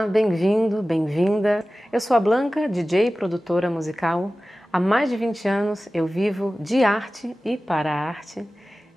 Olá, bem-vindo, bem-vinda. Eu sou a Blanca, DJ e produtora musical. Há mais de 20 anos eu vivo de arte e para a arte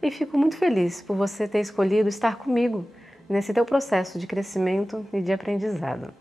e fico muito feliz por você ter escolhido estar comigo nesse teu processo de crescimento e de aprendizado.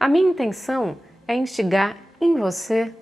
A minha intenção é instigar em você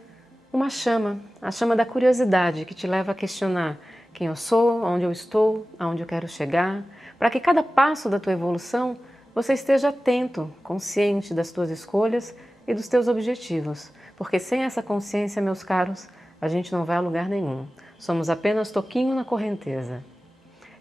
uma chama, a chama da curiosidade que te leva a questionar quem eu sou, onde eu estou, aonde eu quero chegar, para que cada passo da tua evolução você esteja atento, consciente das tuas escolhas e dos teus objetivos, porque sem essa consciência, meus caros, a gente não vai a lugar nenhum. Somos apenas toquinho na correnteza.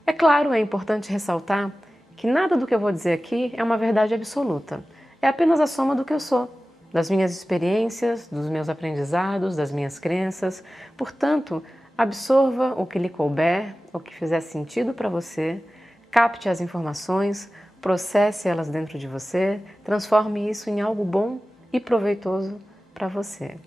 É claro, é importante ressaltar que nada do que eu vou dizer aqui é uma verdade absoluta. É apenas a soma do que eu sou, das minhas experiências, dos meus aprendizados, das minhas crenças. Portanto, absorva o que lhe couber, o que fizer sentido para você, capte as informações, processe elas dentro de você, transforme isso em algo bom e proveitoso para você.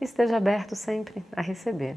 Esteja aberto sempre a receber.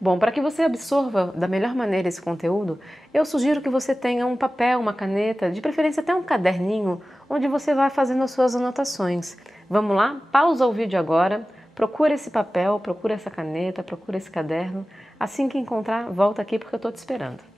Bom, para que você absorva da melhor maneira esse conteúdo, eu sugiro que você tenha um papel, uma caneta, de preferência até um caderninho, onde você vai fazendo as suas anotações. Vamos lá? Pausa o vídeo agora, procura esse papel, procura essa caneta, procura esse caderno. Assim que encontrar, volta aqui porque eu estou te esperando.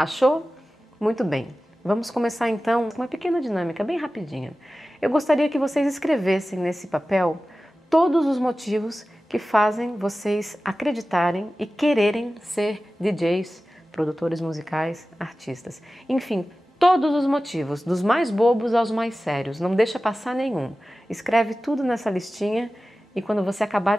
Achou? Muito bem. Vamos começar então com uma pequena dinâmica bem rapidinha. Eu gostaria que vocês escrevessem nesse papel todos os motivos que fazem vocês acreditarem e quererem ser DJs, produtores musicais, artistas. Enfim, todos os motivos, dos mais bobos aos mais sérios, não deixa passar nenhum. Escreve tudo nessa listinha e quando você acabar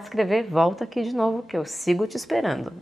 de escrever, volta aqui de novo que eu sigo te esperando.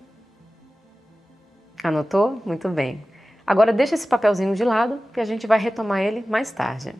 Anotou? Muito bem. Agora deixa esse papelzinho de lado que a gente vai retomar ele mais tarde.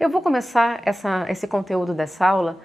Eu vou começar essa, esse conteúdo dessa aula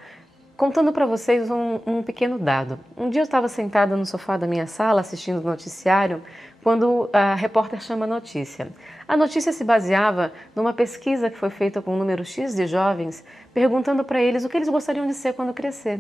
contando para vocês um, um, pequeno dado. Um dia eu estava sentada no sofá da minha sala assistindo o noticiário quando a repórter chama a notícia. A notícia se baseava numa pesquisa que foi feita com um número X de jovens, perguntando para eles o que eles gostariam de ser quando crescer.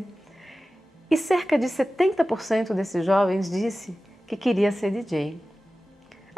E cerca de 70% desses jovens disse que queria ser DJ.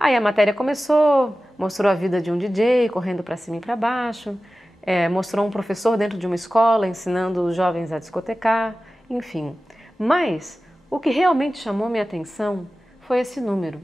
Aí a matéria começou, mostrou a vida de um DJ correndo para cima e para baixo, é, mostrou um professor dentro de uma escola ensinando os jovens a discotecar, enfim. Mas o que realmente chamou minha atenção foi esse número.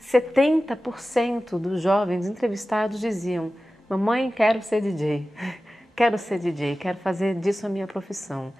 70% dos jovens entrevistados diziam: Mamãe, quero ser DJ, quero ser DJ, quero fazer disso a minha profissão.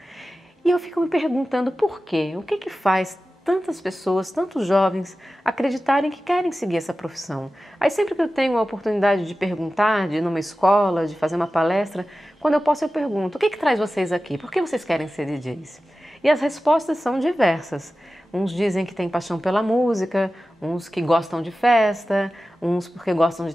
E eu fico me perguntando por quê? O que, que faz tantas pessoas, tantos jovens acreditarem que querem seguir essa profissão. Aí sempre que eu tenho a oportunidade de perguntar, de ir numa escola, de fazer uma palestra, quando eu posso eu pergunto: o que, que traz vocês aqui? Por que vocês querem ser DJs? E as respostas são diversas. Uns dizem que têm paixão pela música, uns que gostam de festa, uns porque gostam de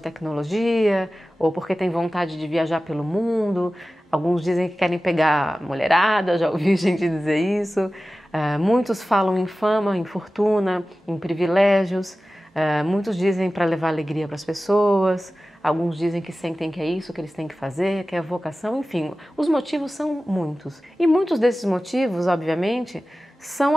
tecnologia, ou porque têm vontade de viajar pelo mundo. Alguns dizem que querem pegar mulherada, já ouvi gente dizer isso. Uh, muitos falam em fama, em fortuna, em privilégios. Uh, muitos dizem para levar alegria para as pessoas. Alguns dizem que sentem que é isso que eles têm que fazer, que é a vocação. Enfim, os motivos são muitos. E muitos desses motivos, obviamente, são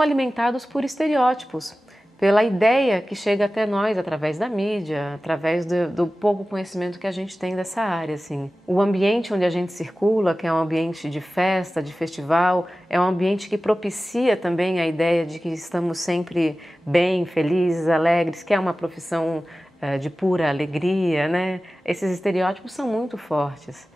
alimentados por estereótipos pela ideia que chega até nós através da mídia, através do, do, pouco conhecimento que a gente tem dessa área. Assim. O ambiente onde a gente circula, que é um ambiente de festa, de festival, é um ambiente que propicia também a ideia de que estamos sempre bem, felizes, alegres, que é uma profissão uh, de pura alegria. Né? Esses estereótipos são muito fortes.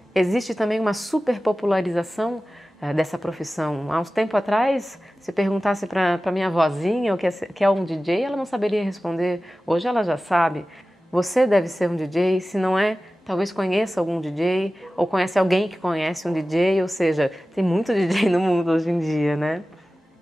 Existe também uma superpopularização eh, dessa profissão. Há uns tempo atrás, se perguntasse para minha vozinha o que é, que é um DJ, ela não saberia responder. Hoje ela já sabe. Você deve ser um DJ, se não é, talvez conheça algum DJ ou conhece alguém que conhece um DJ, ou seja, tem muito DJ no mundo hoje em dia, né?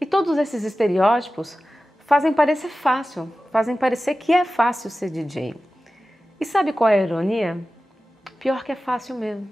E todos esses estereótipos fazem parecer fácil, fazem parecer que é fácil ser DJ. E sabe qual é a ironia? Pior que é fácil mesmo.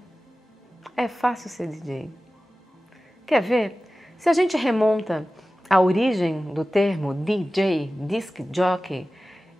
É fácil ser DJ. Quer ver? Se a gente remonta a origem do termo DJ, disc jockey,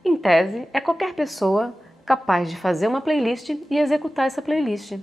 em tese é qualquer pessoa capaz de fazer uma playlist e executar essa playlist.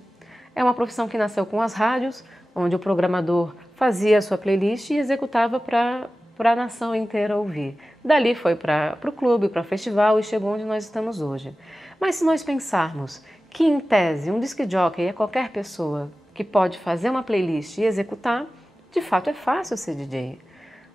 É uma profissão que nasceu com as rádios, onde o programador fazia a sua playlist e executava para a nação inteira ouvir. Dali foi para o clube, para o festival e chegou onde nós estamos hoje. Mas se nós pensarmos que em tese um disc jockey é qualquer pessoa que pode fazer uma playlist e executar, de fato é fácil ser DJ.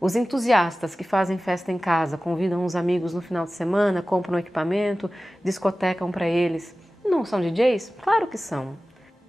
Os entusiastas que fazem festa em casa, convidam uns amigos no final de semana, compram equipamento, discotecam para eles, não são DJs? Claro que são.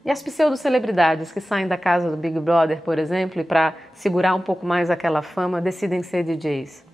E as pseudo-celebridades que saem da casa do Big Brother, por exemplo, e para segurar um pouco mais aquela fama, decidem ser DJs?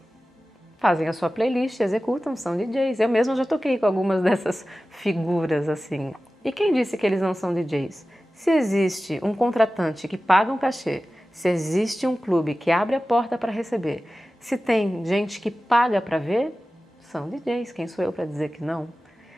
Fazem a sua playlist, executam, são DJs. Eu mesma já toquei com algumas dessas figuras assim. E quem disse que eles não são DJs? Se existe um contratante que paga um cachê, se existe um clube que abre a porta para receber, se tem gente que paga para ver, são DJs. Quem sou eu para dizer que não?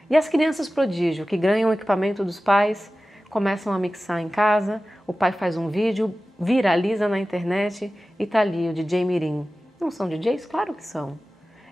E as crianças prodígio que ganham o equipamento dos pais, começam a mixar em casa, o pai faz um vídeo, viraliza na internet e tá ali o DJ Mirim. Não são DJs? Claro que são.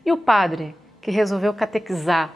E o padre que resolveu catequizar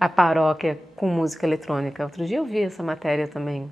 a paróquia com música eletrônica? Outro dia eu vi essa matéria também.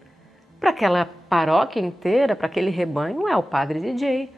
Para aquela paróquia inteira, para aquele rebanho, é o padre DJ.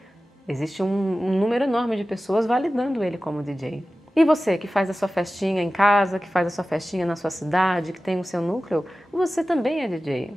Existe um, um número enorme de pessoas validando ele como DJ. E você que faz a sua festinha em casa, que faz a sua festinha na sua cidade, que tem o seu núcleo, você também é DJ.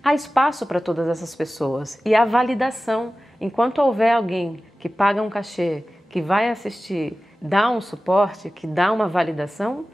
Há espaço para todas essas pessoas e há validação. Enquanto houver alguém que paga um cachê, que vai assistir, dá um suporte, que dá uma validação,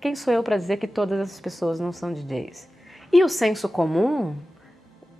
quem sou eu para dizer que todas essas pessoas não são DJs? E o senso comum,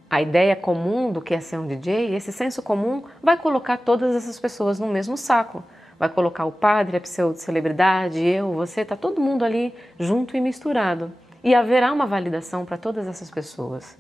a ideia comum do que é ser um DJ, esse senso comum vai colocar todas essas pessoas no mesmo saco. Vai colocar o padre, a pseudo-celebridade, eu, você, está todo mundo ali junto e misturado. E haverá uma validação para todas essas pessoas.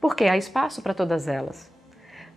Porque há espaço para todas elas.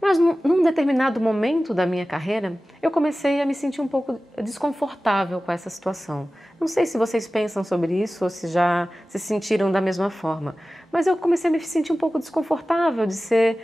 Mas num determinado momento da minha carreira, eu comecei a me sentir um pouco desconfortável com essa situação. Não sei se vocês pensam sobre isso ou se já se sentiram da mesma forma, mas eu comecei a me sentir um pouco desconfortável de ser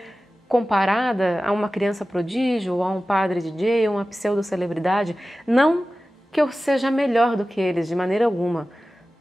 comparada a uma criança prodígio, ou a um padre DJ, ou uma pseudo-celebridade. Não que eu seja melhor do que eles, de maneira alguma.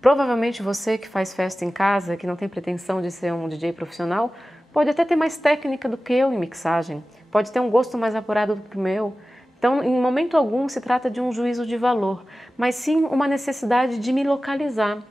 Provavelmente você que faz festa em casa, que não tem pretensão de ser um DJ profissional, Pode até ter mais técnica do que eu em mixagem, pode ter um gosto mais apurado do que o meu. Então, em momento algum se trata de um juízo de valor, mas sim uma necessidade de me localizar,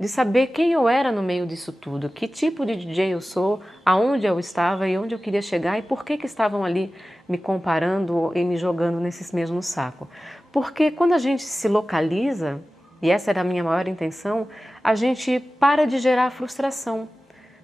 de saber quem eu era no meio disso tudo, que tipo de DJ eu sou, aonde eu estava e onde eu queria chegar e por que, que estavam ali me comparando e me jogando nesse mesmo saco. Porque quando a gente se localiza, e essa era a minha maior intenção, a gente para de gerar frustração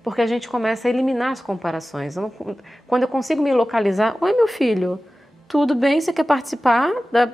porque a gente começa a eliminar as comparações. Eu não, quando eu consigo me localizar, oi meu filho, tudo bem? Você quer participar? Da,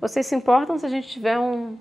vocês se importam se a gente tiver um,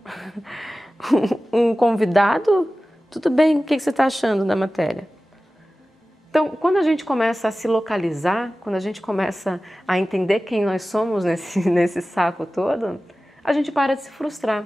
um convidado? Tudo bem, o que você está achando da matéria? Então, quando a gente começa a se localizar, quando a gente começa a entender quem nós somos nesse, nesse saco todo, a gente para de se frustrar.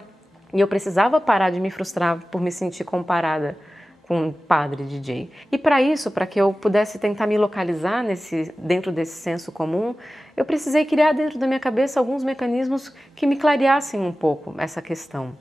E eu precisava parar de me frustrar por me sentir comparada com um padre DJ. E para isso, para que eu pudesse tentar me localizar nesse dentro desse senso comum, eu precisei criar dentro da minha cabeça alguns mecanismos que me clareassem um pouco essa questão.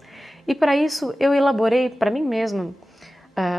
E para isso eu elaborei para mim mesma uh,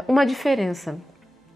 uma diferença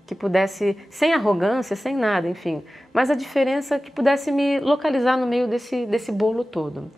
que pudesse, sem arrogância, sem nada, enfim, mas a diferença que pudesse me localizar no meio desse, desse bolo todo,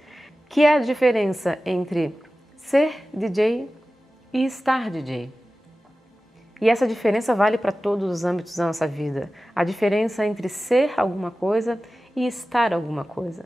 que é a diferença entre ser DJ e estar DJ. E essa diferença vale para todos os âmbitos da nossa vida. A diferença entre ser alguma coisa e estar alguma coisa.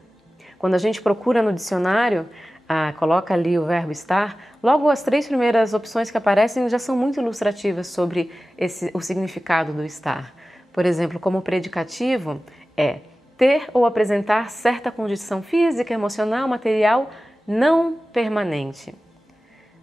Quando a gente procura no dicionário, ah, coloca ali o verbo estar, logo as três primeiras opções que aparecem já são muito ilustrativas sobre esse, o significado do estar. Por exemplo, como predicativo é ter ou apresentar certa condição física, emocional, material não permanente.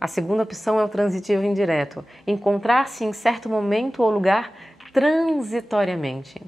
A segunda opção é o transitivo indireto, encontrar-se em certo momento ou lugar transitoriamente.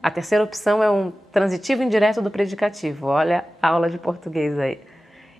A terceira opção é um transitivo indireto do predicativo. Olha a aula de português aí.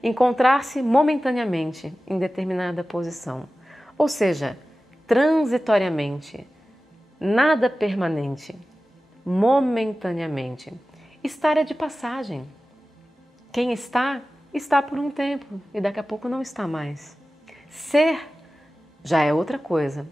Encontrar-se momentaneamente em determinada posição. Ou seja, transitoriamente, nada permanente, momentaneamente. Estar é de passagem. Quem está, está por um tempo e daqui a pouco não está mais. Ser já é outra coisa.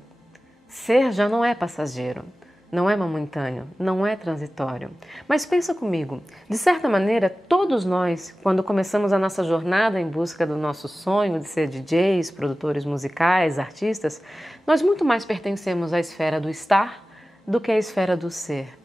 Ser já não é passageiro. não é momentâneo, não é transitório. Mas pensa comigo, de certa maneira, todos nós, quando começamos a nossa jornada em busca do nosso sonho de ser DJs, produtores musicais, artistas, nós muito mais pertencemos à esfera do estar do que à esfera do ser.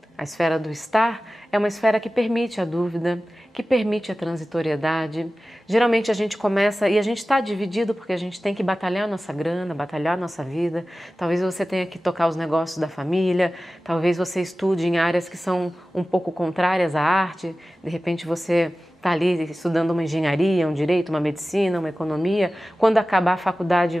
A esfera do estar é uma esfera que permite a dúvida, que permite a transitoriedade. Geralmente a gente começa e a gente está dividido porque a gente tem que batalhar nossa grana, batalhar nossa vida. Talvez você tenha que tocar os negócios da família, talvez você estude em áreas que são um pouco contrárias à arte. De repente você está ali estudando uma engenharia, um direito, uma medicina, uma economia. Quando acabar a faculdade,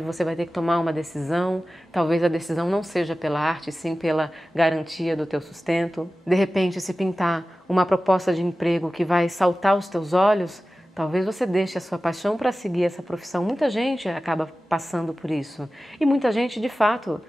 você vai ter que tomar uma decisão. Talvez a decisão não seja pela arte, sim pela garantia do teu sustento. De repente, se pintar uma proposta de emprego que vai saltar os teus olhos, talvez você deixe a sua paixão para seguir essa profissão. Muita gente acaba passando por isso. E muita gente, de fato,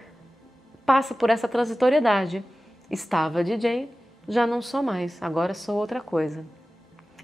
passa por essa transitoriedade. Estava DJ, já não sou mais, agora sou outra coisa.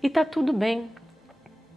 E está tudo bem.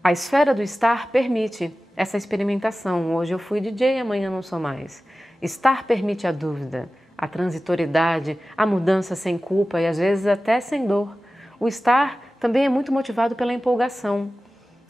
A esfera do estar permite essa experimentação. Hoje eu fui DJ, amanhã não sou mais. Estar permite a dúvida, a transitoriedade, a mudança sem culpa e às vezes até sem dor. O estar também é muito motivado pela empolgação.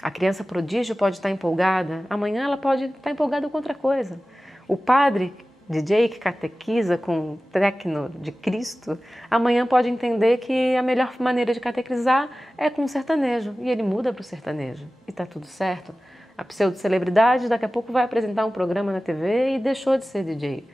A criança prodígio pode estar empolgada, amanhã ela pode estar empolgada com outra coisa. O padre DJ que catequiza com tecno de Cristo, amanhã pode entender que a melhor maneira de catequizar é com sertanejo e ele muda para o sertanejo e está tudo certo. A pseudo-celebridade daqui a pouco vai apresentar um programa na TV e deixou de ser DJ.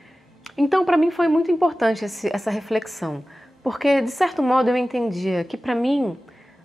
Então, para mim foi muito importante esse, essa reflexão, porque de certo modo eu entendia que para mim,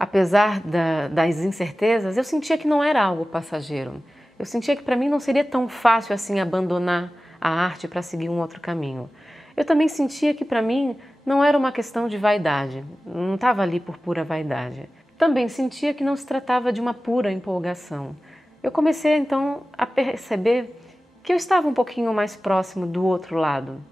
apesar da, das incertezas, eu sentia que não era algo passageiro. Eu sentia que para mim não seria tão fácil assim abandonar a arte para seguir um outro caminho. Eu também sentia que para mim não era uma questão de vaidade, não estava ali por pura vaidade. Também sentia que não se tratava de uma pura empolgação. Eu comecei então a perceber que eu estava um pouquinho mais próximo do outro lado.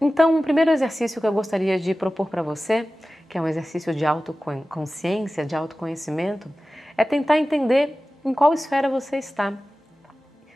Então, o primeiro exercício que eu gostaria de propor para você, que é um exercício de autoconsciência, de autoconhecimento, é tentar entender em qual esfera você está.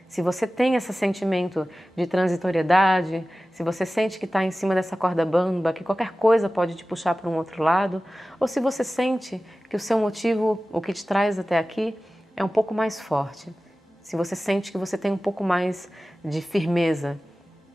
Se você tem esse sentimento de transitoriedade, se você sente que está em cima dessa corda bamba, que qualquer coisa pode te puxar para um outro lado, ou se você sente que o seu motivo, o que te traz até aqui, é um pouco mais forte. Se você sente que você tem um pouco mais de firmeza,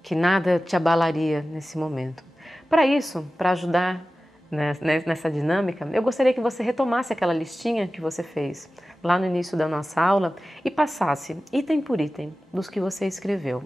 que nada te abalaria nesse momento. Para isso, para ajudar nessa dinâmica, eu gostaria que você retomasse aquela listinha que você fez lá no início da nossa aula e passasse item por item dos que você escreveu.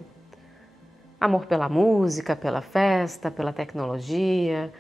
Amor pela música, pela festa, pela tecnologia,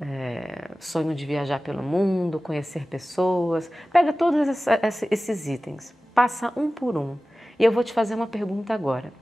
é, sonho de viajar pelo mundo, conhecer pessoas. Pega todos esses itens, passa um por um. E eu vou te fazer uma pergunta agora.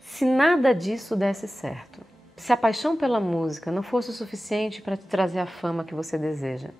Se nada disso desse certo, se a paixão pela música não fosse o suficiente para te trazer a fama que você deseja,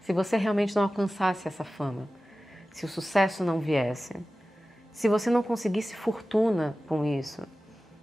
se você realmente não alcançasse essa fama, se o sucesso não viesse, se você não conseguisse fortuna com isso,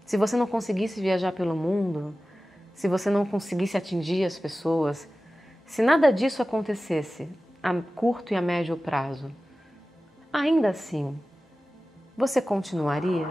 se você não conseguisse viajar pelo mundo, se você não conseguisse atingir as pessoas, se nada disso acontecesse a curto e a médio prazo, ainda assim, você continuaria?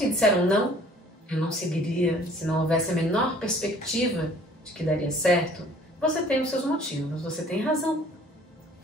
Que disseram não, eu não seguiria se não houvesse a menor perspectiva de que daria certo, você tem os seus motivos, você tem razão.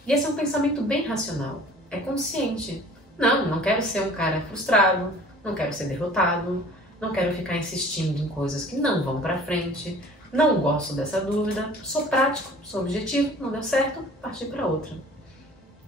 E esse é um pensamento bem racional, é consciente. Não, não quero ser um cara frustrado, não quero ser derrotado, não quero ficar insistindo em coisas que não vão para frente, não gosto dessa dúvida, sou prático, sou objetivo, não deu certo, parti para outra.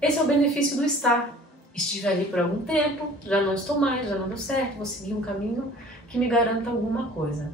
Esse é o benefício do estar, estive ali por algum tempo, já não estou mais, já não deu certo, vou seguir um caminho que me garanta alguma coisa.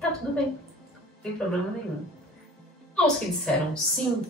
Tá tudo bem, não tem problema nenhum. Aos que disseram sim,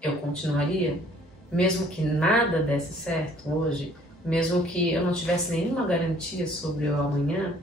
eu continuaria, mesmo que nada desse certo hoje, mesmo que eu não tivesse nenhuma garantia sobre o amanhã,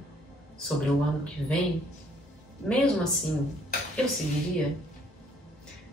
sobre o ano que vem, mesmo assim, eu seguiria.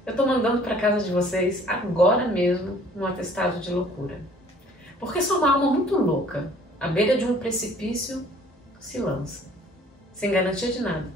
Eu tô mandando para casa de vocês agora mesmo um atestado de loucura. Porque sou uma alma muito louca, à beira de um precipício, se lança, sem garantia de nada,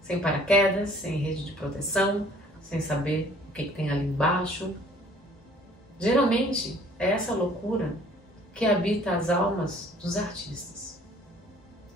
sem paraquedas, sem rede de proteção, sem saber o que, que tem ali embaixo. Geralmente é essa loucura que habita as almas dos artistas.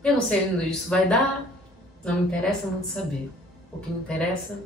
Eu não sei onde isso vai dar, não me interessa muito saber. O que me interessa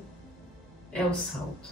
é o salto.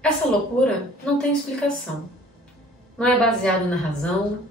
Essa loucura não tem explicação. Não é baseada na razão,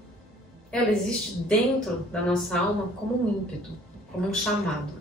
ela existe dentro da nossa alma como um ímpeto, como um chamado,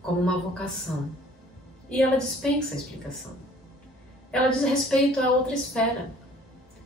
como uma vocação. E ela dispensa a explicação. Ela diz respeito a outra esfera,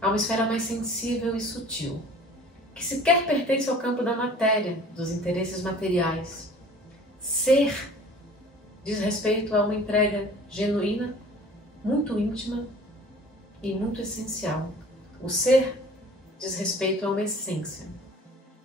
a uma esfera mais sensível e sutil, que sequer pertence ao campo da matéria, dos interesses materiais. Ser diz respeito a uma entrega genuína, muito íntima e muito essencial. O ser diz respeito a uma essência.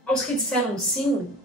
Aos que disseram sim,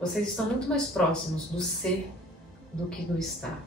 vocês estão muito mais próximos do ser do que do estar.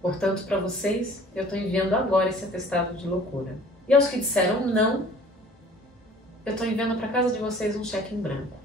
Portanto, para vocês, eu estou enviando agora esse atestado de loucura. E aos que disseram não, eu estou enviando para casa de vocês um cheque em branco.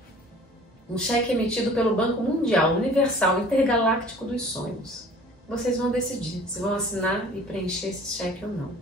Um cheque emitido pelo Banco Mundial, Universal, Intergaláctico dos Sonhos. Vocês vão decidir se vão assinar e preencher esse cheque ou não.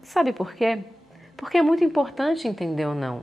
Sabe por quê? Porque é muito importante entender ou não.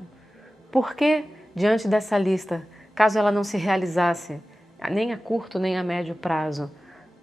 Porque, diante dessa lista, caso ela não se realizasse, nem a curto nem a médio prazo,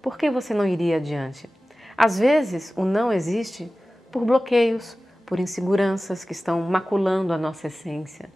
por que você não iria adiante? Às vezes, o não existe por bloqueios, por inseguranças que estão maculando a nossa essência.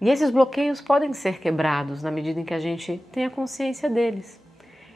E esses bloqueios podem ser quebrados na medida em que a gente tenha consciência deles.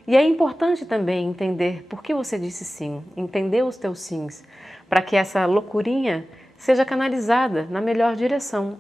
E é importante também entender por que você disse sim, entender os teus sims, para que essa loucurinha seja canalizada na melhor direção.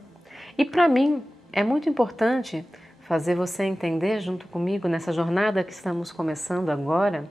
E para mim é muito importante fazer você entender junto comigo nessa jornada que estamos começando agora,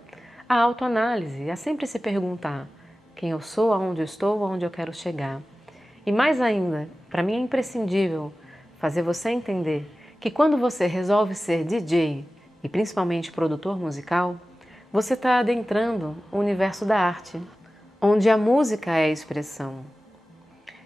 a autoanálise, a sempre se perguntar quem eu sou, aonde eu estou, aonde eu quero chegar. E mais ainda, para mim é imprescindível fazer você entender que quando você resolve ser DJ e principalmente produtor musical, você está adentrando o universo da arte, onde a música é a expressão,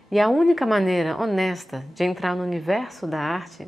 e a única maneira honesta de entrar no universo da arte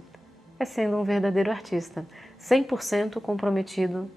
é sendo um verdadeiro artista, 100% comprometido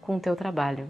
com o teu trabalho.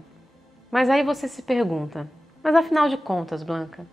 Mas aí você se pergunta, mas afinal de contas, Blanca,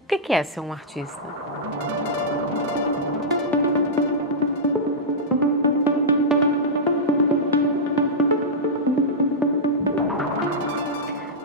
o que é ser um artista?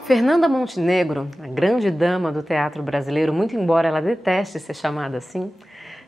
Fernanda Montenegro, a grande dama do teatro brasileiro, muito embora ela deteste ser chamada assim,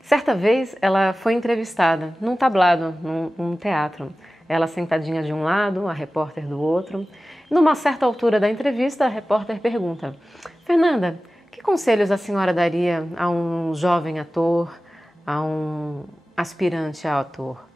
certa vez ela foi entrevistada num tablado, num, num teatro. Ela sentadinha de um lado, a repórter do outro. Numa certa altura da entrevista, a repórter pergunta: Fernanda, que conselhos a senhora daria a um jovem ator, a um aspirante a ator?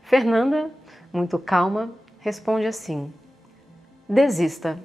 Fernanda, muito calma, responde assim: Desista.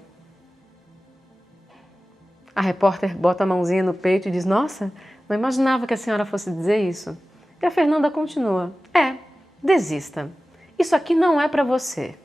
A repórter bota a mãozinha no peito e diz: Nossa, não imaginava que a senhora fosse dizer isso. E a Fernanda continua: É, desista. Isso aqui não é para você.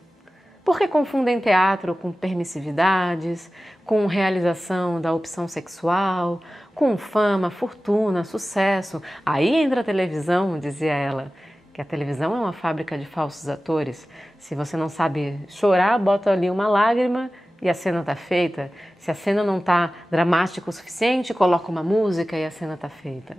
Porque confundem teatro com permissividades, com realização da opção sexual, com fama, fortuna, sucesso. Aí entra a televisão, dizia ela, que a televisão é uma fábrica de falsos atores. Se você não sabe chorar, bota ali uma lágrima e a cena está feita. Se a cena não está dramática o suficiente, coloca uma música e a cena está feita.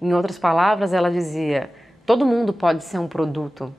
Em outras palavras, ela dizia: todo mundo pode ser um produto,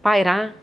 pairar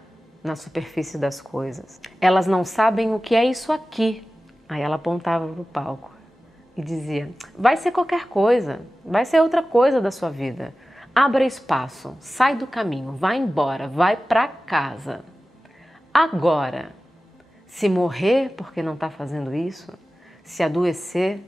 na superfície das coisas. Elas não sabem o que é isso aqui. Aí ela apontava para o palco e dizia: vai ser qualquer coisa, vai ser outra coisa da sua vida. Abra espaço, sai do caminho, vai embora, vai para casa. Agora, se morrer porque não está fazendo isso, se adoecer,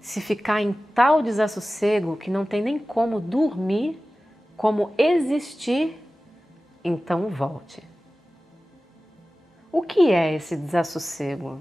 se ficar em tal desassossego que não tem nem como dormir, como existir, então volte. O que é esse desassossego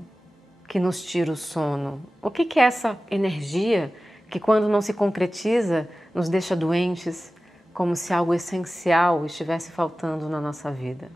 que nos tira o sono? O que é essa energia que, quando não se concretiza, nos deixa doentes, como se algo essencial estivesse faltando na nossa vida?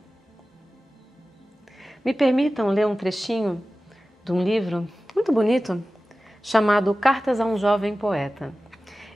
Me permitam ler um trechinho de um livro muito bonito chamado Cartas a um Jovem Poeta.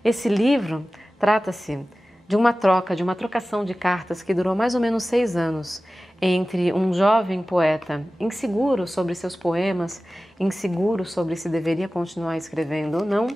Esse livro trata-se de uma troca, de uma trocação de cartas que durou mais ou menos seis anos entre um jovem poeta inseguro sobre seus poemas, inseguro sobre se deveria continuar escrevendo ou não,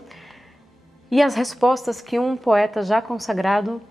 e as respostas que um poeta já consagrado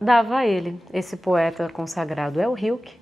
dava a ele. Esse poeta consagrado é o Hilke,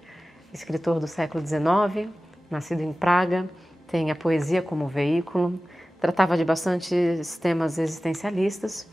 escritor do século XIX, nascido em Praga, tem a poesia como veículo, tratava de bastantes temas existencialistas.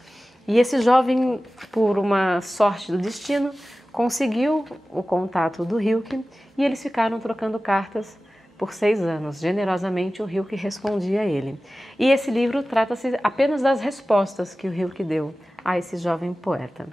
E esse jovem, por uma sorte do destino, conseguiu o contato do Hilke e eles ficaram trocando cartas por seis anos. Generosamente, o Hilke respondia a ele. E esse livro trata-se apenas das respostas que o Hilke deu a esse jovem poeta.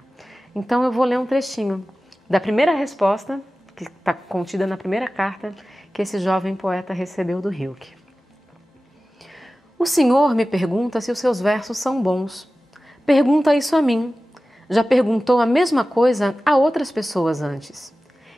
Então, eu vou ler um trechinho da primeira resposta, que está contida na primeira carta que esse jovem poeta recebeu do Hilke. O senhor me pergunta se os seus versos são bons. Pergunta isso a mim. Já perguntou a mesma coisa a outras pessoas antes.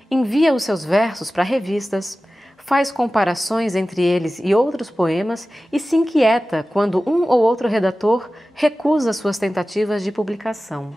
Envia os seus versos para revistas, faz comparações entre eles e outros poemas e se inquieta quando um ou outro redator recusa suas tentativas de publicação.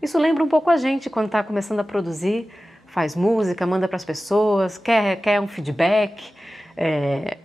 Isso lembra um pouco a gente quando está começando a produzir, faz música, manda para as pessoas, quer, quer um feedback, é,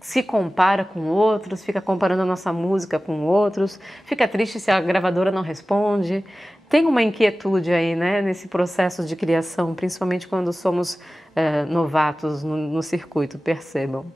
se compara com outros, fica comparando a nossa música com outros, fica triste se a gravadora não responde. Tem uma inquietude aí, né, nesse processo de criação, principalmente quando somos é, novatos no, no circuito, percebam.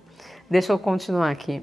Deixa eu continuar aqui.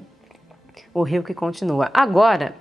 O rio que continua. Agora,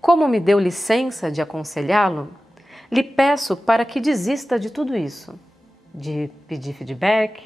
como me deu licença de aconselhá-lo, lhe peço para que desista de tudo isso, de pedir feedback,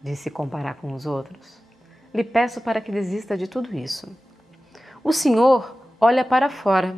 de se comparar com os outros. Lhe peço para que desista de tudo isso. O Senhor olha para fora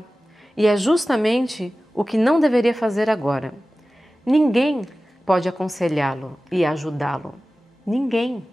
e é justamente o que não deveria fazer agora. Ninguém pode aconselhá-lo e ajudá-lo. Ninguém.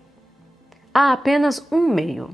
Há apenas um meio.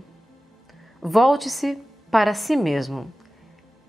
Volte-se para si mesmo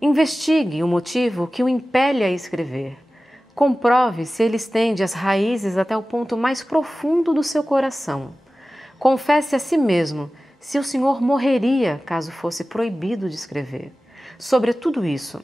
Investigue o motivo que o impele a escrever. Comprove se ele estende as raízes até o ponto mais profundo do seu coração. Confesse a si mesmo se o Senhor morreria caso fosse proibido de escrever. Sobre tudo isso,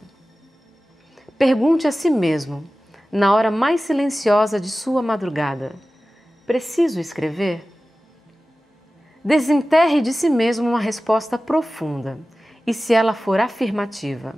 pergunte a si mesmo, na hora mais silenciosa de sua madrugada: Preciso escrever? Desenterre de si mesmo uma resposta profunda e se ela for afirmativa.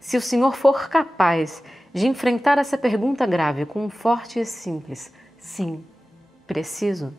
Se o Senhor for capaz de enfrentar essa pergunta grave com um forte e simples sim, preciso,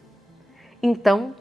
então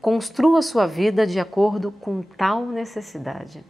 construa sua vida de acordo com tal necessidade.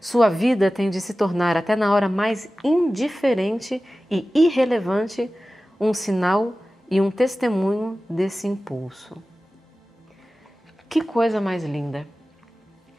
Sua vida tem de se tornar, até na hora mais indiferente e irrelevante, um sinal e um testemunho desse impulso. Que coisa mais linda!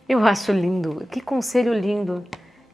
Eu acho lindo, que conselho lindo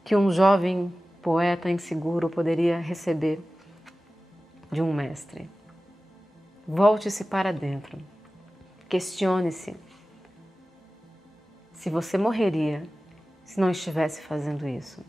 que um jovem poeta inseguro poderia receber de um mestre. Volte-se para dentro. Questione-se se você morreria se não estivesse fazendo isso.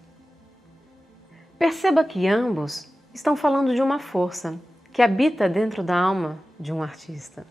Perceba que ambos estão falando de uma força que habita dentro da alma de um artista,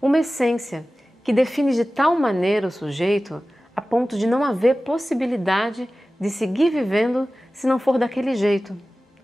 uma essência que define de tal maneira o sujeito a ponto de não haver possibilidade de seguir vivendo se não for daquele jeito,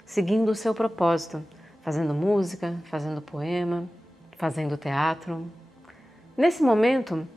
seguindo o seu propósito, fazendo música, fazendo poema, fazendo teatro. Nesse momento,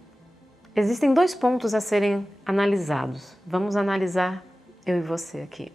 existem dois pontos a serem analisados. Vamos analisar eu e você aqui.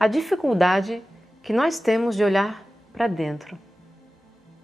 A dificuldade que nós temos de olhar para dentro.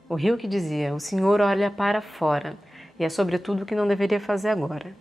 O Rio que dizia: o Senhor olha para fora, e é sobretudo o que não deveria fazer agora.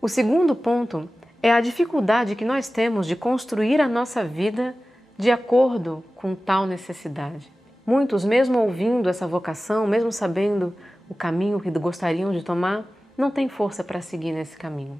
O segundo ponto é a dificuldade que nós temos de construir a nossa vida de acordo com tal necessidade. Muitos, mesmo ouvindo essa vocação, mesmo sabendo o caminho que gostariam de tomar, não têm força para seguir nesse caminho.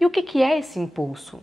E o que é esse impulso?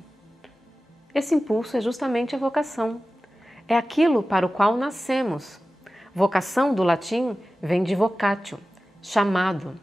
Esse impulso é justamente a vocação. É aquilo para o qual nascemos. Vocação do latim vem de vocatio, chamado,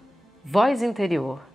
voz interior.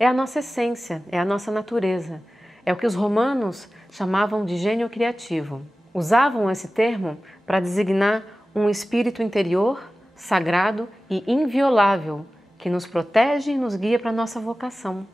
É a nossa essência, é a nossa natureza. É o que os romanos chamavam de gênio criativo. Usavam esse termo para designar um espírito interior, sagrado e inviolável, que nos protege e nos guia para a nossa vocação.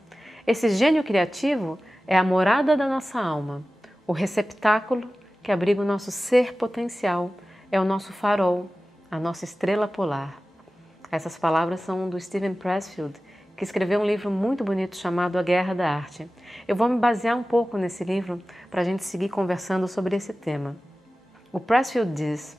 Esse gênio criativo é a morada da nossa alma, o receptáculo que abriga o nosso ser potencial, é o nosso farol, a nossa estrela polar. Essas palavras são do Steven Pressfield que escreveu um livro muito bonito chamado A Guerra da Arte. Eu vou me basear um pouco nesse livro para a gente seguir conversando sobre esse tema. O Pressfield diz: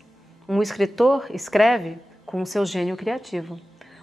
um escritor escreve com o seu gênio criativo,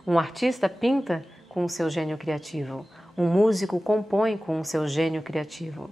um artista pinta com o seu gênio criativo, um músico compõe com o seu gênio criativo.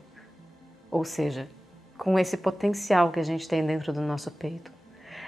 Ou seja, com esse potencial que a gente tem dentro do nosso peito.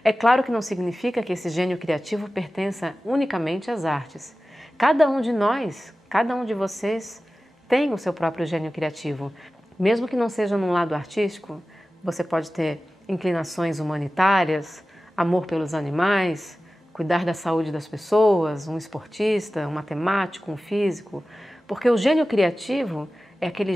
É claro que não significa que esse gênio criativo pertença unicamente às artes. Cada um de nós, cada um de vocês, tem o seu próprio gênio criativo. Mesmo que não seja num lado artístico, você pode ter inclinações humanitárias, amor pelos animais, cuidar da saúde das pessoas, um esportista, um matemático, um físico, porque o gênio criativo é aquele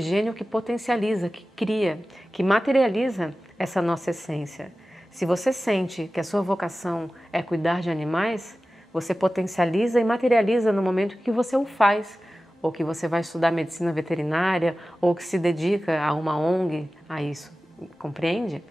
gênio que potencializa, que cria, que materializa essa nossa essência. Se você sente que a sua vocação é cuidar de animais, você potencializa e materializa no momento que você o faz, ou que você vai estudar medicina veterinária, ou que se dedica a uma ONG a isso. Compreende?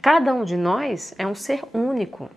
Cada um de nós é um ser único.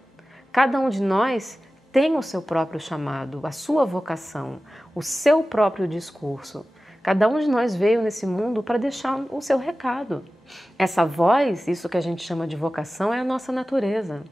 Cada um de nós tem o seu próprio chamado, a sua vocação, o seu próprio discurso. Cada um de nós veio nesse mundo para deixar o seu recado. Essa voz, isso que a gente chama de vocação, é a nossa natureza.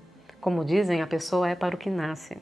Como dizem, a pessoa é para o que nasce.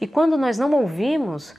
E quando nós não ouvimos,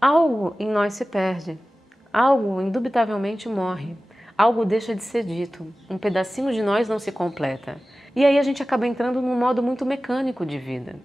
algo em nós se perde, algo indubitavelmente morre, algo deixa de ser dito, um pedacinho de nós não se completa. E aí a gente acaba entrando num modo muito mecânico de vida,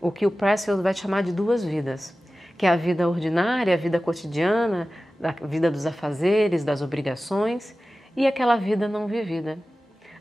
o que o Pressfield vai chamar de duas vidas, que é a vida ordinária, a vida cotidiana, a vida dos afazeres, das obrigações, e aquela vida não vivida,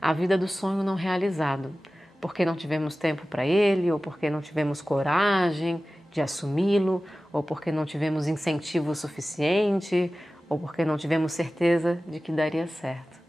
a vida do sonho não realizado, porque não tivemos tempo para ele, ou porque não tivemos coragem de assumi-lo, ou porque não tivemos incentivo suficiente, ou porque não tivemos certeza de que daria certo.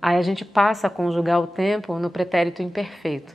Aí a gente passa a conjugar o tempo no pretérito imperfeito.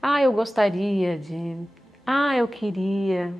Ah, eu gostaria de. Ah, eu queria.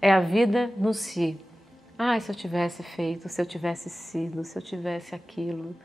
É a vida no si. Ah, se eu tivesse feito, se eu tivesse sido, se eu tivesse aquilo.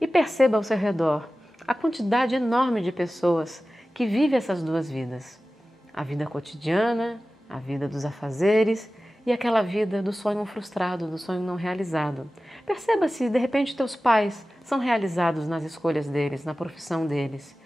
E perceba ao seu redor a quantidade enorme de pessoas que vivem essas duas vidas: a vida cotidiana, a vida dos afazeres e aquela vida do sonho frustrado, do sonho não realizado. Perceba se de repente teus pais são realizados nas escolhas deles, na profissão deles.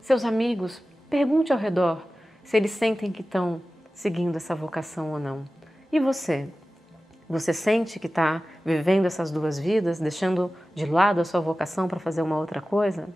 Seus amigos, pergunte ao redor se eles sentem que estão seguindo essa vocação ou não. E você? Você sente que está vivendo essas duas vidas, deixando de lado a sua vocação para fazer uma outra coisa?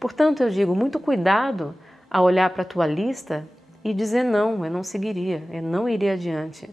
Portanto, eu digo muito cuidado a olhar para a tua lista e dizer não, eu não seguiria, eu não iria adiante,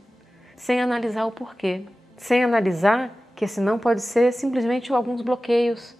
sem analisar o porquê, sem analisar que esse não pode ser simplesmente alguns bloqueios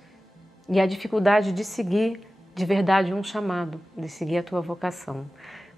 e a dificuldade de seguir de verdade um chamado, de seguir a tua vocação.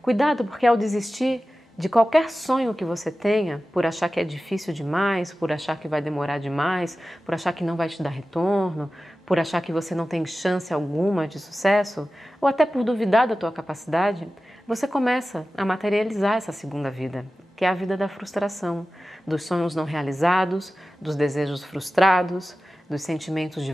Cuidado, porque ao desistir de qualquer sonho que você tenha, por achar que é difícil demais, por achar que vai demorar demais, por achar que não vai te dar retorno, por achar que você não tem chance alguma de sucesso, ou até por duvidar da tua capacidade, você começa a materializar essa segunda vida, que é a vida da frustração, dos sonhos não realizados, dos desejos frustrados, dos sentimentos de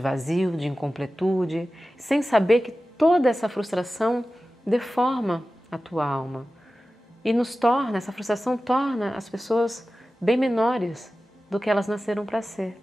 vazio, de incompletude, sem saber que toda essa frustração deforma a tua alma e nos torna, essa frustração torna as pessoas bem menores do que elas nasceram para ser.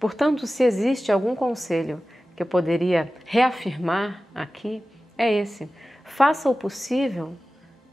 Portanto, se existe algum conselho que eu poderia reafirmar aqui, é esse: faça o possível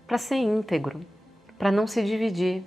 para ser íntegro, para não se dividir,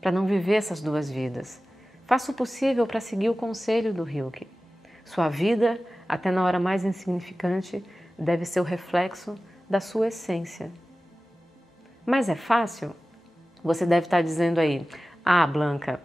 para não viver essas duas vidas. Faça o possível para seguir o conselho do Hilke. Sua vida, até na hora mais insignificante, deve ser o reflexo da sua essência, mas é fácil? Você deve estar dizendo aí: Ah, Blanca,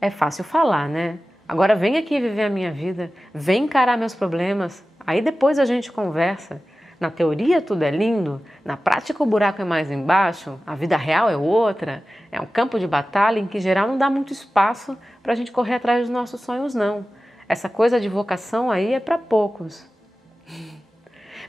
é fácil falar, né? Agora vem aqui viver a minha vida, vem encarar meus problemas, aí depois a gente conversa. Na teoria tudo é lindo, na prática o buraco é mais embaixo, a vida real é outra, é um campo de batalha em que geral não dá muito espaço para a gente correr atrás dos nossos sonhos, não. Essa coisa de vocação aí é para poucos.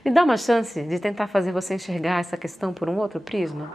Me dá uma chance de tentar fazer você enxergar essa questão por um outro prisma?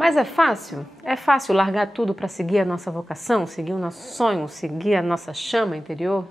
Mas é fácil? É fácil largar tudo para seguir a nossa vocação, seguir o nosso sonho, seguir a nossa chama interior?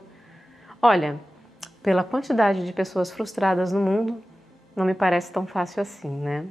Olha, pela quantidade de pessoas frustradas no mundo, não me parece tão fácil assim, né?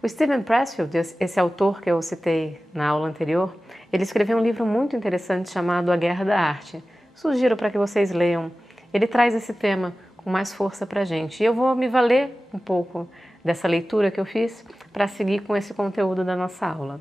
O Steven Pressfield, esse autor que eu citei na aula anterior, ele escreveu um livro muito interessante chamado A Guerra da Arte. Sugiro para que vocês leiam. Ele traz esse tema com mais força para a gente. E eu vou me valer um pouco dessa leitura que eu fiz para seguir com esse conteúdo da nossa aula.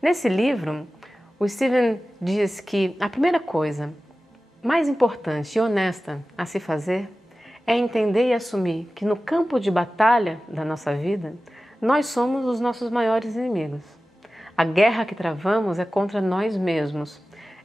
Nesse livro, o Steven diz que a primeira coisa mais importante e honesta a se fazer é entender e assumir que no campo de batalha da nossa vida, nós somos os nossos maiores inimigos. A guerra que travamos é contra nós mesmos.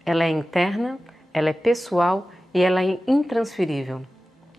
Ela é interna, ela é pessoal e ela é intransferível.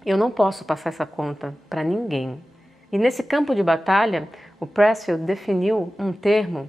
Eu não posso passar essa conta para ninguém. E nesse campo de batalha, o Pressfield definiu um termo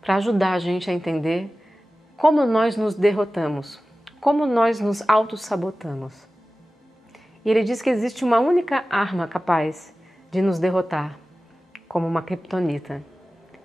para ajudar a gente a entender como nós nos derrotamos, como nós nos auto-sabotamos. E ele diz que existe uma única arma capaz de nos derrotar, como uma kriptonita.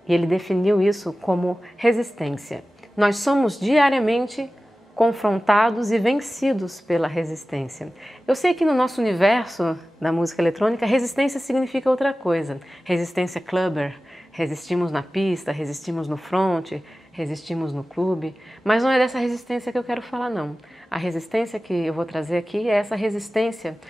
E ele definiu isso como resistência. Nós somos diariamente confrontados e vencidos pela resistência. Eu sei que no nosso universo da música eletrônica, resistência significa outra coisa. Resistência clubber, resistimos na pista, resistimos no front, resistimos no clube, mas não é dessa resistência que eu quero falar não. A resistência que eu vou trazer aqui é essa resistência,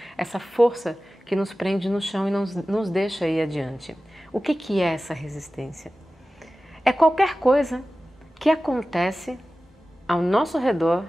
essa força que nos prende no chão e nos, nos deixa ir adiante. O que, que é essa resistência? É qualquer coisa que acontece ao nosso redor,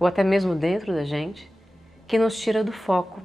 ou até mesmo dentro da gente, que nos tira do foco,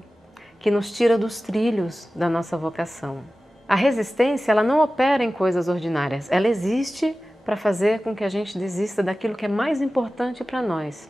que nos tira dos trilhos da nossa vocação. A resistência, ela não opera em coisas ordinárias, ela existe para fazer com que a gente desista daquilo que é mais importante para nós.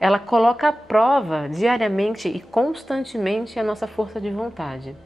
Ela coloca à prova diariamente e constantemente a nossa força de vontade.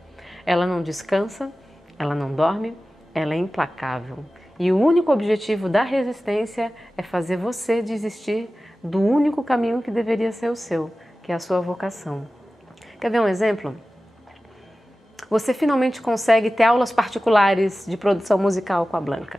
Ela não descansa, ela não dorme, ela é implacável. E o único objetivo da resistência é fazer você desistir do único caminho que deveria ser o seu, que é a sua vocação. Quer ver um exemplo? Você finalmente consegue ter aulas particulares de produção musical com a Blanca.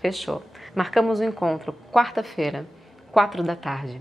Fechou. Marcamos o encontro, quarta-feira, quatro da tarde.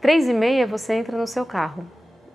Três e meia você entra no seu carro.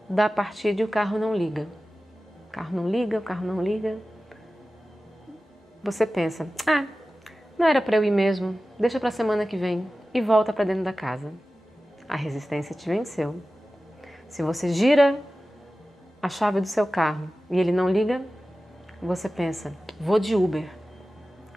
Da partida e o carro não liga. O carro não liga, o carro não liga você pensa: ah, não era para eu ir mesmo, deixa para a semana que vem e volta para dentro da casa. A resistência te venceu. Se você gira a chave do seu carro e ele não liga, você pensa: vou de Uber.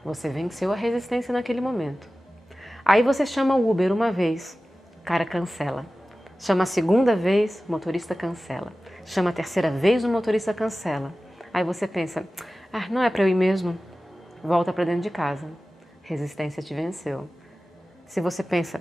Você venceu a resistência naquele momento. Aí você chama o Uber uma vez, cara cancela. Chama a segunda vez, motorista cancela. Chama a terceira vez, o motorista cancela. Aí você pensa: ah, não é para eu ir mesmo, volta para dentro de casa. Resistência te venceu. Se você pensa,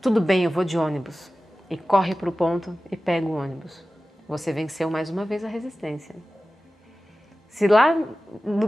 tudo bem, eu vou de ônibus, e corre para o ponto e pega o ônibus, você venceu mais uma vez a resistência. Se lá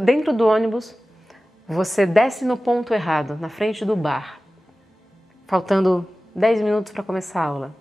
dentro do ônibus você desce no ponto errado, na frente do bar, faltando 10 minutos para começar a aula,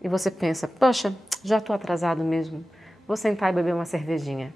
e você pensa, poxa, já estou atrasado mesmo, vou sentar e beber uma cervejinha.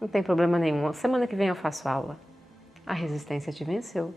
Não tem problema nenhum, semana que vem eu faço aula a resistência te venceu.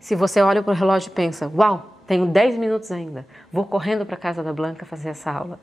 Se você olha para o relógio e pensa, uau, tenho 10 minutos ainda, vou correndo para a casa da Blanca fazer essa aula,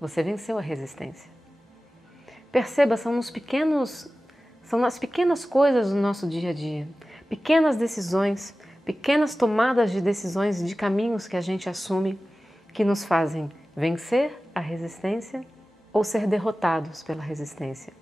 você venceu a resistência. Perceba, são nos pequenos, são nas pequenas coisas do nosso dia a dia, pequenas decisões, pequenas tomadas de decisões de caminhos que a gente assume que nos fazem vencer a resistência ou ser derrotados pela resistência.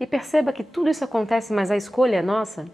E perceba que tudo isso acontece, mas a escolha é nossa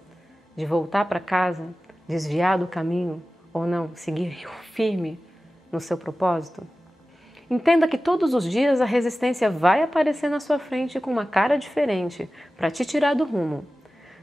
de voltar para casa, desviar do caminho ou não, seguir firme no seu propósito. Entenda que todos os dias a resistência vai aparecer na sua frente com uma cara diferente para te tirar do rumo.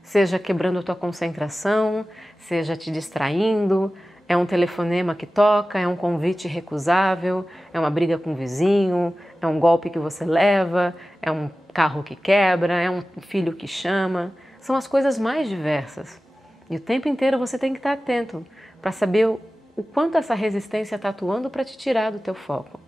Seja quebrando a tua concentração, seja te distraindo, é um telefonema que toca, é um convite recusável, é uma briga com o vizinho, é um golpe que você leva, é um carro que quebra, é um filho que chama. São as coisas mais diversas. E o tempo inteiro você tem que estar atento para saber o quanto essa resistência está atuando para te tirar do teu foco.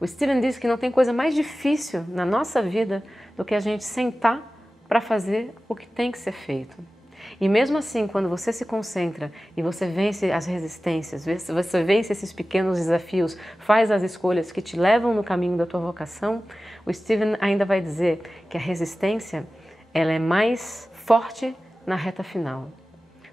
O Steven diz que não tem coisa mais difícil na nossa vida do que a gente sentar para fazer o que tem que ser feito. E mesmo assim, quando você se concentra e você vence as resistências, você vence esses pequenos desafios, faz as escolhas que te levam no caminho da tua vocação, o Steven ainda vai dizer que a resistência ela é mais forte na reta final.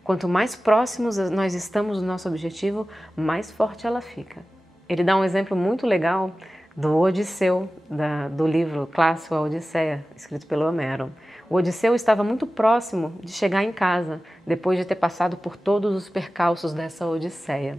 Quanto mais próximos nós estamos do nosso objetivo, mais forte ela fica. Ele dá um exemplo muito legal do Odisseu, da, do livro clássico A Odisseia, escrito pelo Homero. O Odisseu estava muito próximo de chegar em casa, depois de ter passado por todos os percalços dessa Odisseia.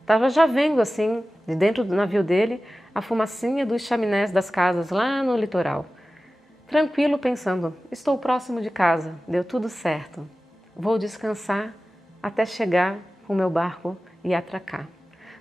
Estava já vendo, assim, de dentro do navio dele, a fumacinha dos chaminés das casas lá no litoral. Tranquilo, pensando: estou próximo de casa, deu tudo certo. Vou descansar até chegar com meu barco e atracar.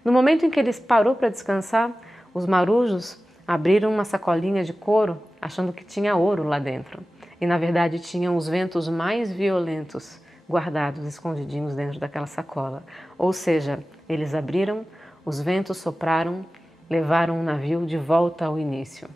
No momento em que ele parou para descansar, os marujos abriram uma sacolinha de couro achando que tinha ouro lá dentro. E na verdade tinham os ventos mais violentos guardados, escondidinhos dentro daquela sacola. Ou seja, eles abriram, os ventos sopraram, levaram o navio de volta ao início.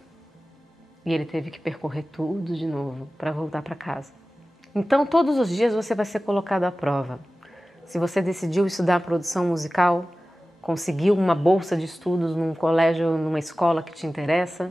E ele teve que percorrer tudo de novo para voltar para casa. Então, todos os dias você vai ser colocado à prova. Se você decidiu estudar produção musical, conseguiu uma bolsa de estudos num colégio, numa escola que te interessa.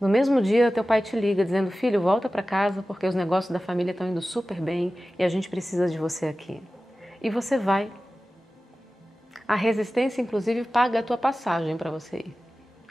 No mesmo dia, teu pai te liga dizendo: Filho, volta para casa porque os negócios da família estão indo super bem e a gente precisa de você aqui. E você vai. A resistência, inclusive, paga a tua passagem para você ir.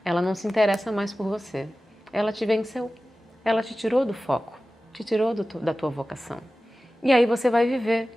Ela não se interessa mais por você. Ela te venceu. Ela te tirou do foco, te tirou da tua vocação. E aí você vai viver,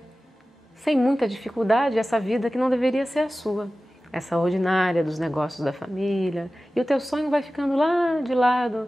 sem muita dificuldade, essa vida que não deveria ser a sua essa ordinária dos negócios da família, e o teu sonho vai ficando lá de lado,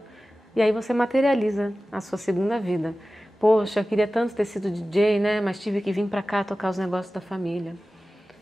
e aí você materializa a sua segunda vida. Poxa, eu queria tanto ter sido DJ, né? Mas tive que vir para cá tocar os negócios da família.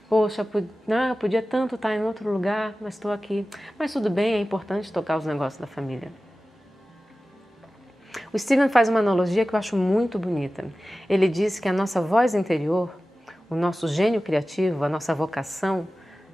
Poxa, não, eu podia tanto estar em outro lugar, mas estou aqui. Mas tudo bem, é importante tocar os negócios da família. O Steven faz uma analogia que eu acho muito bonita. Ele diz que a nossa voz interior, o nosso gênio criativo, a nossa vocação,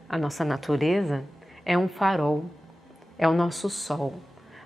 a nossa natureza é um farol, é o nosso sol.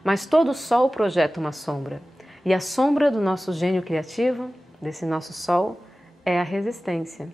Mas todo sol projeta uma sombra. E a sombra do nosso gênio criativo, desse nosso sol, é a resistência.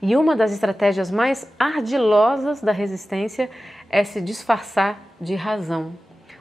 E uma das estratégias mais ardilosas da resistência é se disfarçar de razão,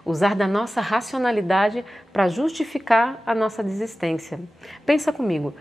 usar da nossa racionalidade para justificar a nossa desistência. Pensa comigo,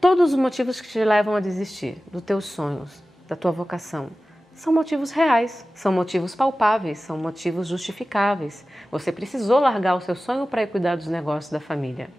todos os motivos que te levam a desistir dos teus sonhos, da tua vocação, são motivos reais, são motivos palpáveis, são motivos justificáveis. Você precisou largar o seu sonho para cuidar dos negócios da família.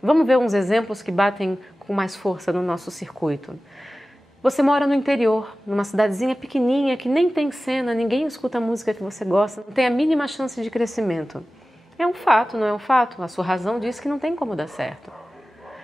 Vamos ver uns exemplos que batem com mais força no nosso circuito. Você mora no interior, numa cidadezinha pequenininha que nem tem cena, ninguém escuta a música que você gosta, não tem a mínima chance de crescimento. É um fato, não é um fato? A sua razão diz que não tem como dar certo.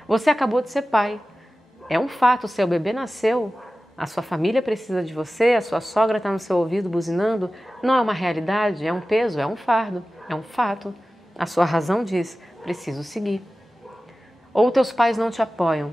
Você acabou de ser pai. É um fato, seu bebê nasceu, a sua família precisa de você, a sua sogra está no seu ouvido buzinando, não é uma realidade, é um peso, é um fardo, é um fato. A sua razão diz: preciso seguir. Ou teus pais não te apoiam.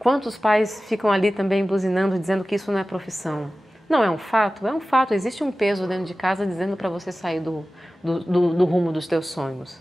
Quantos pais ficam ali também buzinando, dizendo que isso não é profissão? Não é um fato? É um fato. Existe um peso dentro de casa dizendo para você sair do, do, do, do rumo dos teus sonhos.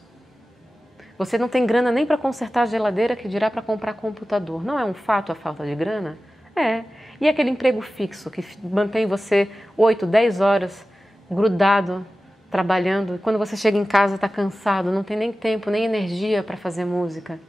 Você não tem grana nem para consertar a geladeira, que dirá para comprar computador. Não é um fato a falta de grana? É. E aquele emprego fixo que mantém você 8, 10 horas grudado, trabalhando, e quando você chega em casa está cansado, não tem nem tempo, nem energia para fazer música.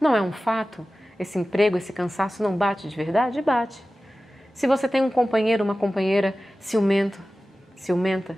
Não é um fato? Esse emprego, esse cansaço não bate de verdade? Bate. Se você tem um companheiro, uma companheira ciumento, ciumenta,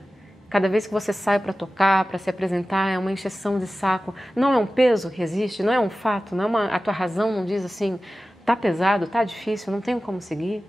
cada vez que você sai para tocar, para se apresentar, é uma encheção de saco. Não é um peso que existe, não é um fato, não é uma, a tua razão não diz assim, Tá pesado, tá difícil, não tenho como seguir.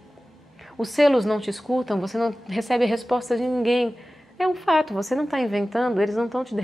Os selos não te escutam, você não recebe resposta de ninguém. É um fato, você não está inventando, eles não estão te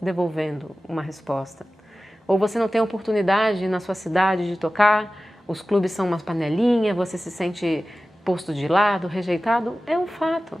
devolvendo uma resposta. Ou você não tem oportunidade na sua cidade de tocar, os clubes são umas panelinhas, você se sente posto de lado, rejeitado. É um fato.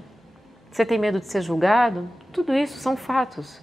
Você tem medo de ser julgado? Tudo isso são fatos.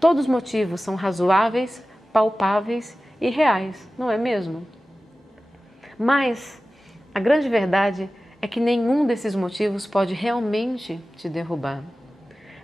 Todos os motivos são razoáveis, palpáveis e reais, não é mesmo? Mas a grande verdade é que nenhum desses motivos pode realmente te derrubar.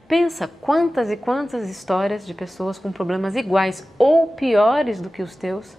Pensa quantas e quantas histórias de pessoas com problemas iguais ou piores do que os teus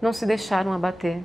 não se deixaram abater,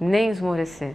nem esmorecer.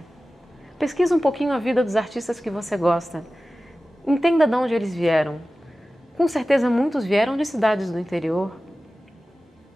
Pesquisa um pouquinho a vida dos artistas que você gosta. Entenda de onde eles vieram. Com certeza muitos vieram de cidades do interior.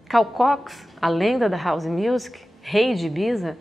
Cal Cox, a lenda da house music, rei de Ibiza,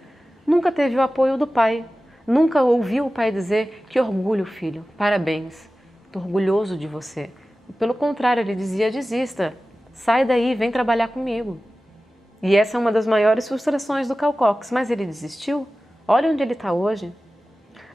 nunca teve o apoio do pai. Nunca ouviu o pai dizer: Que orgulho, filho, parabéns, estou orgulhoso de você. Pelo contrário, ele dizia: Desista, sai daí, vem trabalhar comigo. E essa é uma das maiores frustrações do Cal Cox, mas ele desistiu. Olha onde ele está hoje.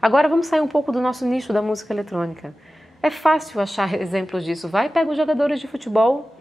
Agora vamos sair um pouco do nosso nicho da música eletrônica. É fácil achar exemplos disso. Vai e pega os jogadores de futebol.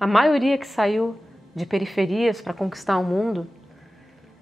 A maioria que saiu de periferias para conquistar o mundo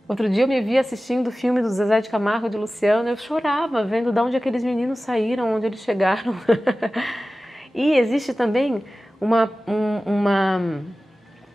Outro dia eu me vi assistindo o filme do Zezé de Camargo de Luciano, eu chorava vendo de onde aqueles meninos saíram, onde eles chegaram. e existe também uma, um, uma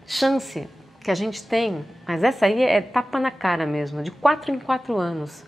chance que a gente tem, mas essa aí é tapa na cara mesmo, de quatro em quatro anos.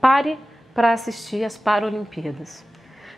Pare para assistir as Paralimpíadas.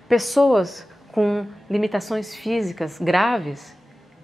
Pessoas com limitações físicas graves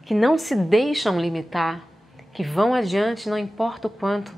que não se deixam limitar, que vão adiante, não importa o quanto,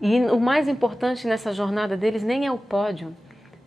e o mais importante nessa jornada deles nem é o pódio,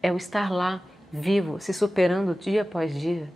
é o estar lá, vivo, se superando dia após dia.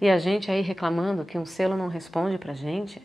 E a gente aí reclamando que um selo não responde para a gente,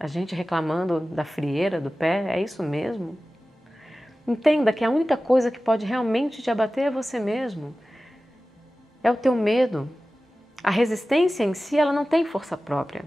a gente reclamando da frieira do pé, é isso mesmo? Entenda que a única coisa que pode realmente te abater é você mesmo. É o teu medo. A resistência em si, ela não tem força própria.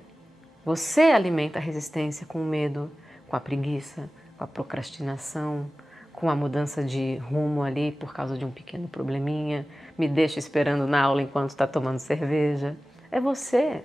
Você alimenta a resistência com o medo, com a preguiça, com a procrastinação, com a mudança de rumo ali por causa de um pequeno probleminha, me deixa esperando na aula enquanto está tomando cerveja. É você.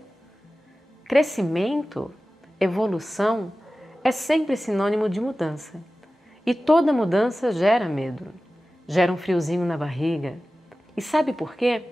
Crescimento, evolução, é sempre sinônimo de mudança. E toda mudança gera medo, gera um friozinho na barriga. E sabe por quê?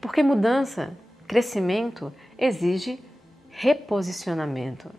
Porque mudança, crescimento, exige reposicionamento.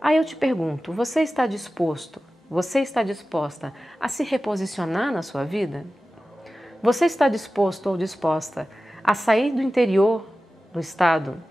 Aí eu te pergunto: você está disposto, você está disposta a se reposicionar na sua vida? Você está disposto ou disposta a sair do interior do estado,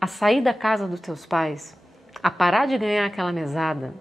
a sair da casa dos teus pais, a parar de ganhar aquela mesada,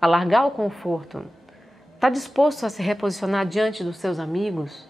a largar o conforto? Está disposto a se reposicionar diante dos seus amigos,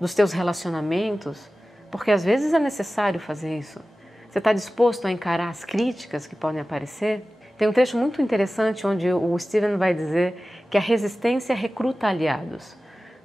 dos teus relacionamentos? Porque às vezes é necessário fazer isso. Você está disposto a encarar as críticas que podem aparecer? Tem um trecho muito interessante onde o Steven vai dizer que a resistência recruta aliados.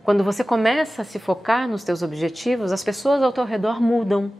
Quando você começa a se focar nos teus objetivos, as pessoas ao teu redor mudam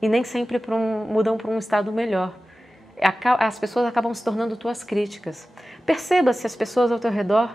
e nem sempre um, mudam para um estado melhor. As pessoas acabam se tornando tuas críticas. Perceba se as pessoas ao teu redor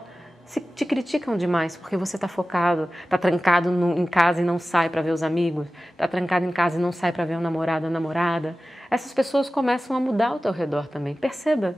se te criticam demais porque você está focado, está trancado no, em casa e não sai para ver os amigos, está trancado em casa e não sai para ver o namorado a namorada essas pessoas começam a mudar ao teu redor também. Perceba.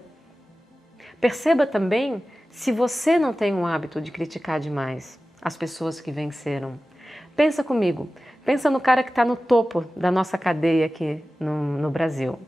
Perceba também se você não tem o hábito de criticar demais as pessoas que venceram. Pensa comigo, pensa no cara que está no topo da nossa cadeia aqui no, no Brasil.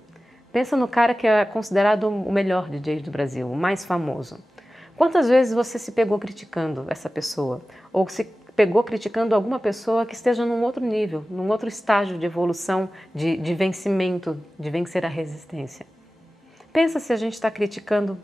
Pensa no cara que é considerado o melhor DJ do Brasil, o mais famoso. Quantas vezes você se pegou criticando essa pessoa? Ou se pegou criticando alguma pessoa que esteja num outro nível, num outro estágio de evolução, de, de vencimento, de vencer a resistência. Pensa se a gente está criticando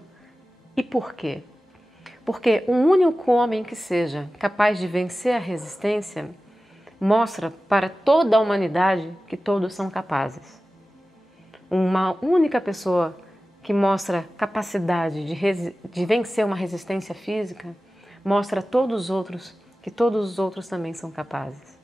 e por quê? Porque um único homem que seja capaz de vencer a resistência mostra para toda a humanidade que todos são capazes. Uma única pessoa que mostra capacidade de, de vencer uma resistência física mostra a todos os outros que todos os outros também são capazes.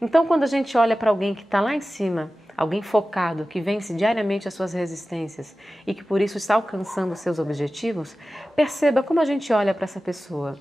Então, quando a gente olha para alguém que está lá em cima, alguém focado, que vence diariamente as suas resistências e que por isso está alcançando seus objetivos, perceba como a gente olha para essa pessoa.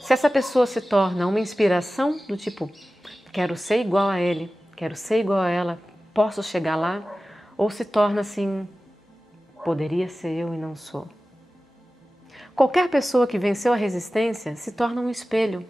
Se essa pessoa se torna uma inspiração do tipo, quero ser igual a ele, quero ser igual a ela, posso chegar lá, ou se torna assim, poderia ser eu e não sou. Qualquer pessoa que venceu a resistência se torna um espelho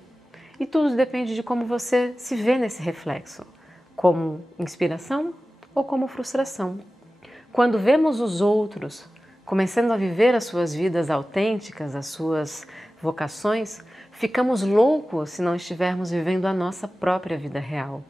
e tudo depende de como você se vê nesse reflexo, como inspiração ou como frustração. Quando vemos os outros começando a viver as suas vidas autênticas, as suas vocações, ficamos loucos se não estivermos vivendo a nossa própria vida real.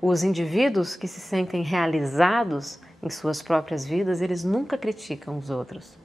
Os indivíduos que se sentem realizados em suas próprias vidas, eles nunca criticam os outros.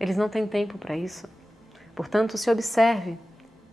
Eles não têm tempo para isso. Portanto, se observe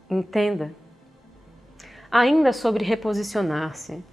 Entenda. Ainda sobre reposicionar-se,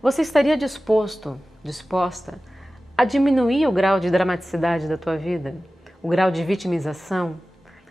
você estaria disposto, disposta a diminuir o grau de dramaticidade da tua vida, o grau de vitimização,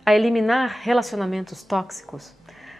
a eliminar relacionamentos tóxicos,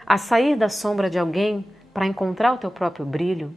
a sair da sombra de alguém para encontrar o teu próprio brilho,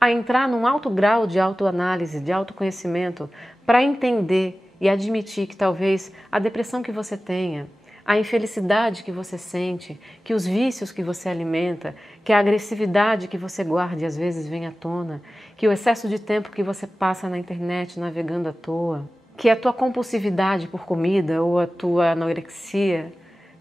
a entrar num alto grau de autoanálise, de autoconhecimento, para entender e admitir que talvez a depressão que você tenha, a infelicidade que você sente, que os vícios que você alimenta, que a agressividade que você guarda e às vezes vem à tona, que o excesso de tempo que você passa na internet navegando à toa, que a tua compulsividade por comida ou a tua anorexia,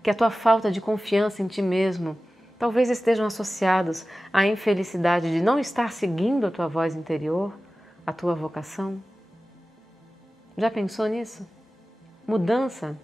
que a tua falta de confiança em ti mesmo, talvez estejam associados à infelicidade de não estar seguindo a tua voz interior, a tua vocação. Já pensou nisso? Mudança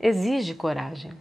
exige coragem.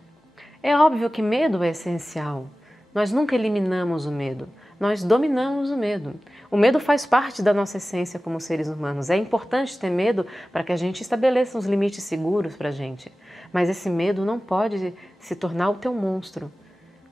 É óbvio que medo é essencial. Nós nunca eliminamos o medo, nós dominamos o medo. O medo faz parte da nossa essência como seres humanos. É importante ter medo para que a gente estabeleça uns limites seguros para a gente. Mas esse medo não pode se tornar o teu monstro.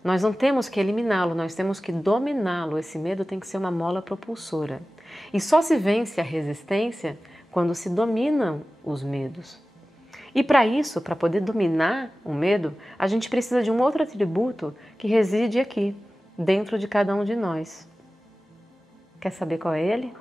Nós não temos que eliminá-lo, nós temos que dominá-lo. Esse medo tem que ser uma mola propulsora. E só se vence a resistência quando se dominam os medos. E para isso, para poder dominar o medo, a gente precisa de um outro atributo que reside aqui, dentro de cada um de nós. Quer saber qual é ele?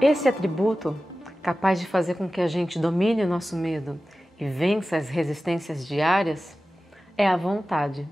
Esse atributo, capaz de fazer com que a gente domine o nosso medo e vença as resistências diárias, é a vontade.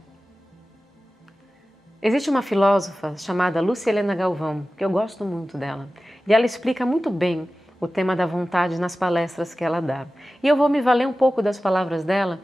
Existe uma filósofa chamada Lúcia Helena Galvão, que eu gosto muito dela, e ela explica muito bem o tema da vontade nas palestras que ela dá. E eu vou me valer um pouco das palavras dela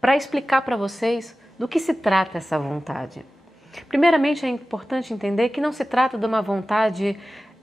para explicar para vocês do que se trata essa vontade. Primeiramente, é importante entender que não se trata de uma vontade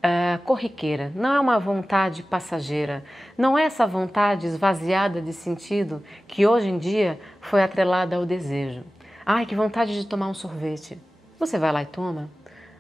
uh, corriqueira, não é uma vontade passageira, não é essa vontade esvaziada de sentido que hoje em dia foi atrelada ao desejo. Ai, que vontade de tomar um sorvete. Você vai lá e toma.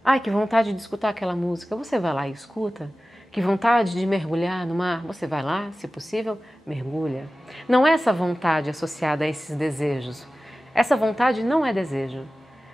Ai, que vontade de escutar aquela música. Você vai lá e escuta. Que vontade de mergulhar no mar. Você vai lá, se possível, mergulha. Não é essa vontade associada a esses desejos. Essa vontade não é desejo,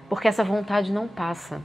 porque essa vontade não passa.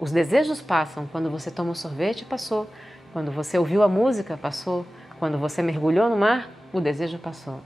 Os desejos passam. Quando você toma sorvete, passou. Quando você ouviu a música, passou. Quando você mergulhou no mar, o desejo passou.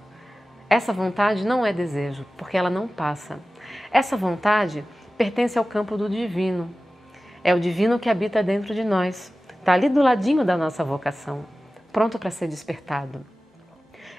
Essa vontade não é desejo, porque ela não passa. Essa vontade pertence ao campo do divino. É o divino que habita dentro de nós. Está ali do ladinho da nossa vocação, pronto para ser despertado.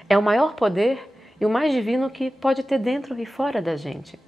É o maior poder e o mais divino que pode ter dentro e fora da gente.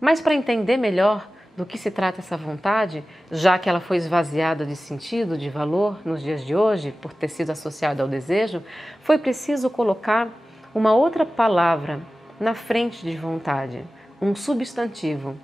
Mas para entender melhor do que se trata essa vontade, já que ela foi esvaziada de sentido, de valor nos dias de hoje, por ter sido associada ao desejo, foi preciso colocar uma outra palavra na frente de vontade, um substantivo,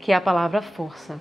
que é a palavra força.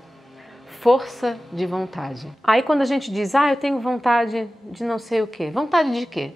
Força de vontade. Aí quando a gente diz, ah, eu tenho vontade de não sei o quê, vontade de quê?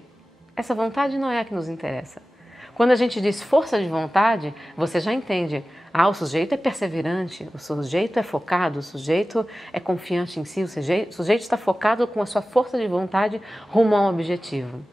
Essa vontade não é a que nos interessa. Quando a gente diz força de vontade, você já entende. Ah, o sujeito é perseverante, o sujeito é focado, o sujeito é confiante em si, o sujeito, o sujeito está focado com a sua força de vontade rumo a um objetivo.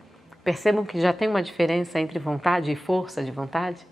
Percebam que já tem uma diferença entre vontade e força de vontade?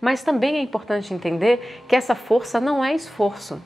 Mas também é importante entender que essa força não é esforço.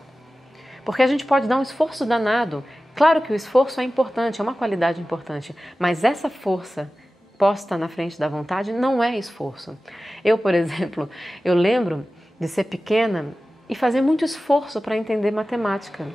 Porque a gente pode dar um esforço danado. Claro que o esforço é importante, é uma qualidade importante, mas essa força posta na frente da vontade não é esforço. Eu, por exemplo, eu lembro de ser pequena e fazer muito esforço para entender matemática.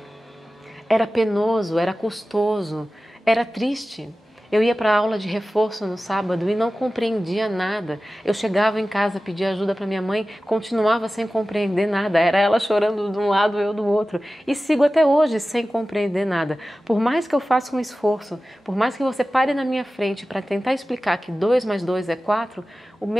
Era penoso, era custoso, era triste. Eu ia para aula de reforço no sábado e não compreendia nada. Eu chegava em casa, pedia ajuda para minha mãe, continuava sem compreender nada. Era ela chorando de um lado, eu do outro. E sigo até hoje sem compreender nada. Por mais que eu faça um esforço, por mais que você pare na minha frente para tentar explicar que 2 mais 2 é 4,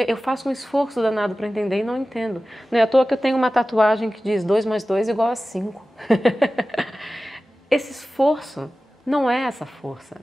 eu faço um esforço danado para entender e não entendo. Não é à toa que eu tenho uma tatuagem que diz 2 mais 2 igual a 5. Esse esforço não é essa força.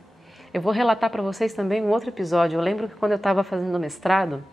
Eu vou relatar para vocês também um outro episódio. Eu lembro que quando eu estava fazendo mestrado,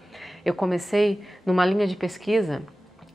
eu comecei numa linha de pesquisa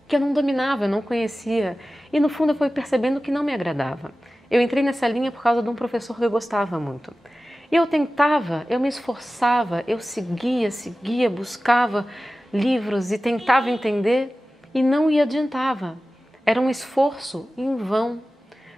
que eu não dominava, eu não conhecia. E no fundo eu fui percebendo que não me agradava. Eu entrei nessa linha por causa de um professor que eu gostava muito. E eu tentava, eu me esforçava, eu seguia, seguia, buscava livros e tentava entender e não ia adiantava. Era um esforço em vão.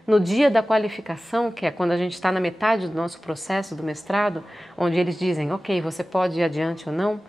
No dia da qualificação, que é quando a gente está na metade do nosso processo do mestrado, onde eles dizem, ok, você pode ir adiante ou não,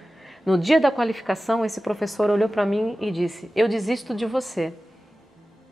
no dia da qualificação, esse professor olhou para mim e disse: Eu desisto de você.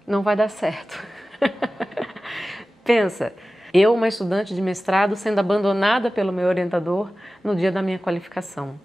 Não vai dar certo. Pensa, eu, uma estudante de mestrado, sendo abandonada pelo meu orientador no dia da minha qualificação.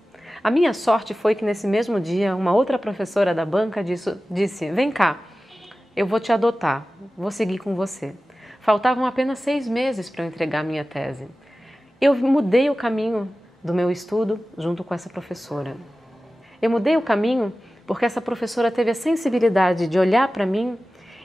A minha sorte foi que nesse mesmo dia, uma outra professora da banca disse: Vem cá, eu vou te adotar, vou seguir com você. Faltavam apenas seis meses para eu entregar minha tese. Eu mudei o caminho do meu estudo junto com essa professora. Eu mudei o caminho porque essa professora teve a sensibilidade de olhar para mim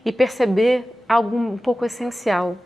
e perceber algo um pouco essencial.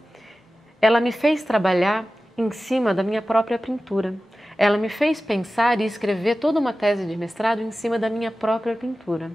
Ela me fez trabalhar em cima da minha própria pintura. Ela me fez pensar e escrever toda uma tese de mestrado em cima da minha própria pintura.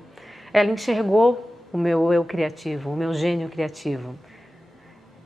Ela enxergou o meu eu criativo, o meu gênio criativo.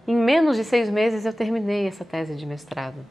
Em menos de seis meses eu terminei essa tese de mestrado.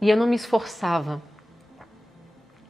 E eu não me esforçava.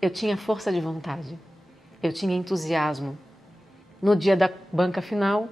Eu tinha força de vontade. Eu tinha entusiasmo. No dia da banca final,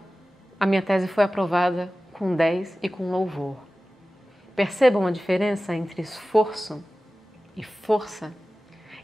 a minha tese foi aprovada com 10 e com louvor. Percebam a diferença entre esforço e força?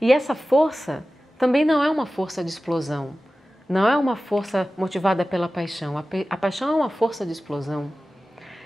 E essa força também não é uma força de explosão, não é uma força motivada pela paixão. A, a paixão é uma força de explosão.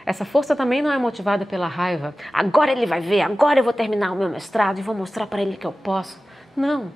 Essa força também não é motivada pela raiva. Agora ele vai ver, agora eu vou terminar o meu mestrado e vou mostrar para ele que eu posso. Não.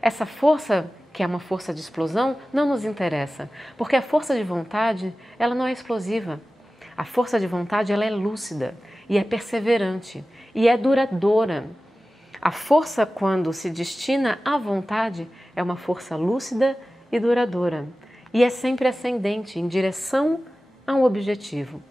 Essa força, que é uma força de explosão, não nos interessa, porque a força de vontade, ela não é explosiva. A força de vontade, ela é lúcida e é perseverante e é duradoura. A força, quando se destina à vontade, é uma força lúcida e duradoura e é sempre ascendente em direção a um objetivo.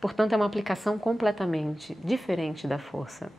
Portanto, é uma aplicação completamente diferente da força.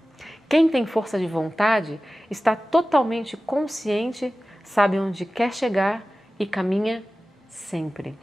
Quem tem força de vontade está totalmente consciente, sabe onde quer chegar e caminha sempre,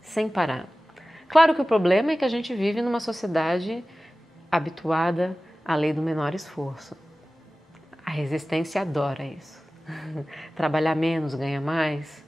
sem parar. Claro que o problema é que a gente vive numa sociedade habituada à lei do menor esforço. A resistência adora isso. Trabalhar menos, ganha mais,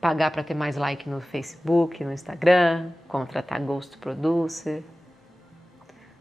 pagar para ter mais like no Facebook, no Instagram, contratar Ghost Producer.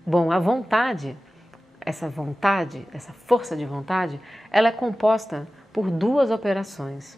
Bom, a vontade, essa vontade, essa força de vontade, ela é composta por duas operações.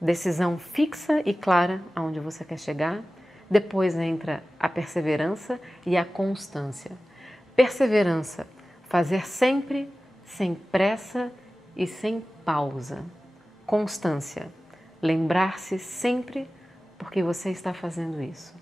Decisão fixa e clara aonde você quer chegar, depois entra a perseverança e a constância. Perseverança, fazer sempre, sem pressa e sem pausa. Constância, lembrar-se sempre porque você está fazendo isso.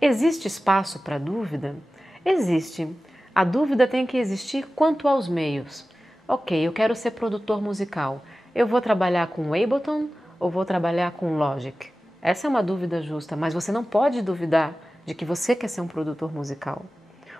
Existe espaço para dúvida? Existe. A dúvida tem que existir quanto aos meios. Ok, eu quero ser produtor musical. Eu vou trabalhar com Ableton ou vou trabalhar com Logic? Essa é uma dúvida justa, mas você não pode duvidar de que você quer ser um produtor musical.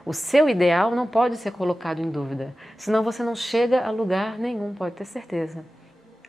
O seu ideal não pode ser colocado em dúvida, senão você não chega a lugar nenhum, pode ter certeza.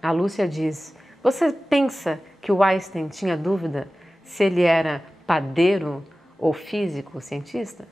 A Lúcia diz: você pensa que o Einstein tinha dúvida se ele era padeiro ou físico, cientista?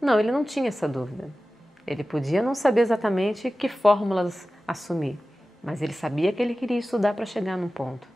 Não, ele não tinha essa dúvida. Ele podia não saber exatamente que fórmulas assumir, mas ele sabia que ele queria estudar para chegar num ponto.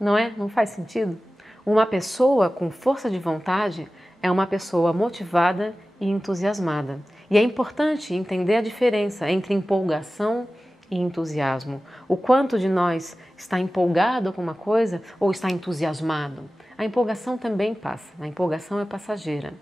Não é? Não faz sentido? Uma pessoa com força de vontade é uma pessoa motivada e entusiasmada. E é importante entender a diferença entre empolgação e entusiasmo. O quanto de nós está empolgado com uma coisa ou está entusiasmado. A empolgação também passa, a empolgação é passageira.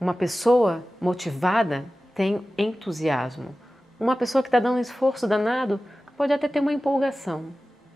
Uma pessoa motivada tem entusiasmo. Uma pessoa que está dando um esforço danado pode até ter uma empolgação,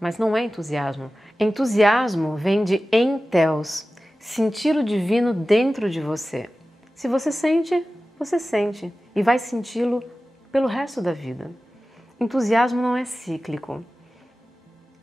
mas não é entusiasmo. Entusiasmo vem de enteos, sentir o divino dentro de você. Se você sente, você sente e vai senti-lo pelo resto da vida. Entusiasmo não é cíclico.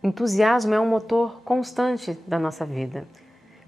Entusiasmo é um motor constante da nossa vida.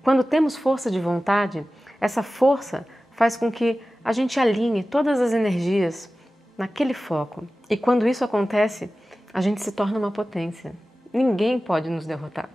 Quando temos força de vontade, essa força faz com que a gente alinhe todas as energias naquele foco. E quando isso acontece, a gente se torna uma potência. Ninguém pode nos derrotar.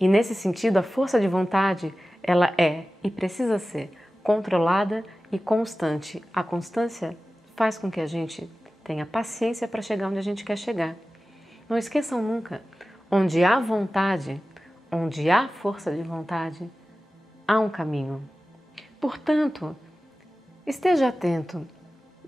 E nesse sentido, a força de vontade, ela é e precisa ser controlada e constante. A constância faz com que a gente tenha paciência para chegar onde a gente quer chegar. Não esqueçam nunca, onde há vontade, onde há força de vontade, há um caminho. Portanto, esteja atento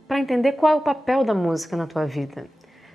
para entender qual é o papel da música na tua vida.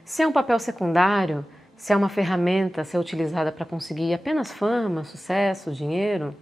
Se é um papel secundário, se é uma ferramenta a ser utilizada para conseguir apenas fama, sucesso, dinheiro,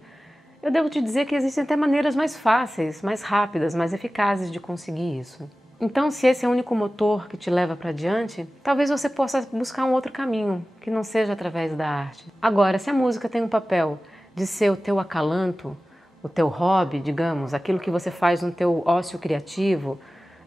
eu devo te dizer que existem até maneiras mais fáceis, mais rápidas, mais eficazes de conseguir isso. Então, se esse é o único motor que te leva para diante, talvez você possa buscar um outro caminho, que não seja através da arte. Agora, se a música tem um papel de ser o teu acalanto, o teu hobby, digamos, aquilo que você faz no teu ócio criativo,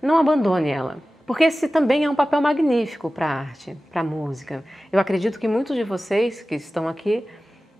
não abandone ela. Porque esse também é um papel magnífico para a arte, para a música. Eu acredito que muitos de vocês que estão aqui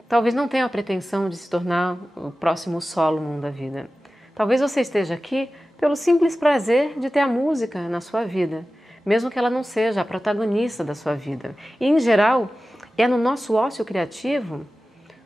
talvez não tenham a pretensão de se tornar o próximo Solomon da vida. Talvez você esteja aqui pelo simples prazer de ter a música na sua vida, mesmo que ela não seja a protagonista da sua vida. E, em geral, é no nosso ócio criativo,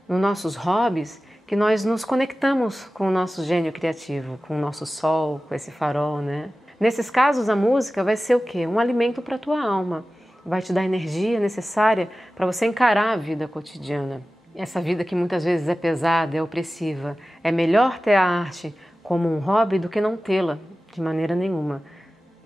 nos nossos hobbies, que nós nos conectamos com o nosso gênio criativo, com o nosso sol, com esse farol, né? Nesses casos, a música vai ser o quê? Um alimento para a tua alma. Vai te dar a energia necessária para você encarar a vida cotidiana. Essa vida que muitas vezes é pesada, é opressiva. É melhor ter a arte como um hobby do que não tê-la de maneira nenhuma.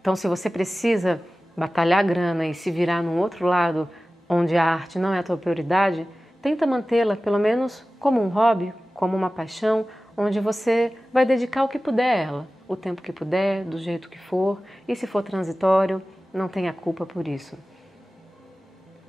Então, se você precisa batalhar grana e se virar num outro lado onde a arte não é a tua prioridade, tenta mantê-la pelo menos como um hobby, como uma paixão, onde você vai dedicar o que puder a ela, o tempo que puder, do jeito que for, e se for transitório, não tenha culpa por isso.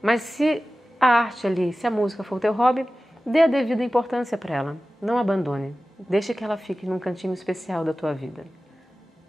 Mas se a arte ali, se a música for o teu hobby, dê a devida importância para ela, não abandone. Deixe que ela fique num cantinho especial da tua vida.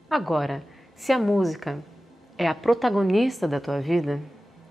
Agora, se a música é a protagonista da tua vida,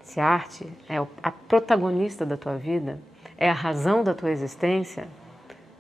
se a arte é a protagonista da tua vida, é a razão da tua existência,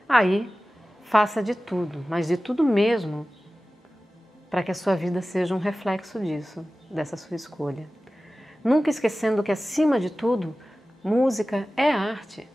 aí faça de tudo, mas de tudo mesmo, para que a sua vida seja um reflexo disso, dessa sua escolha. Nunca esquecendo que, acima de tudo, música é arte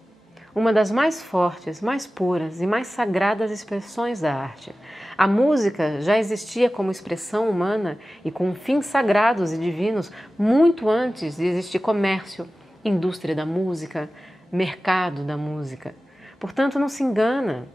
uma das mais fortes, mais puras e mais sagradas expressões da arte. A música já existia como expressão humana e com fins sagrados e divinos muito antes de existir comércio, indústria da música, mercado da música. Portanto, não se engana.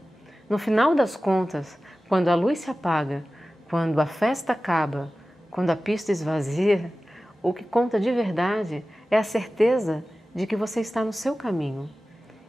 No final das contas, quando a luz se apaga, quando a festa acaba, quando a pista esvazia, o que conta de verdade é a certeza de que você está no seu caminho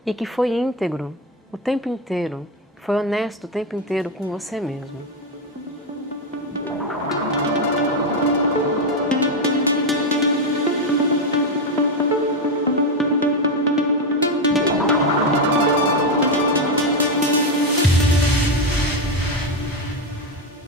e que foi íntegro o tempo inteiro, foi honesto o tempo inteiro com você mesmo.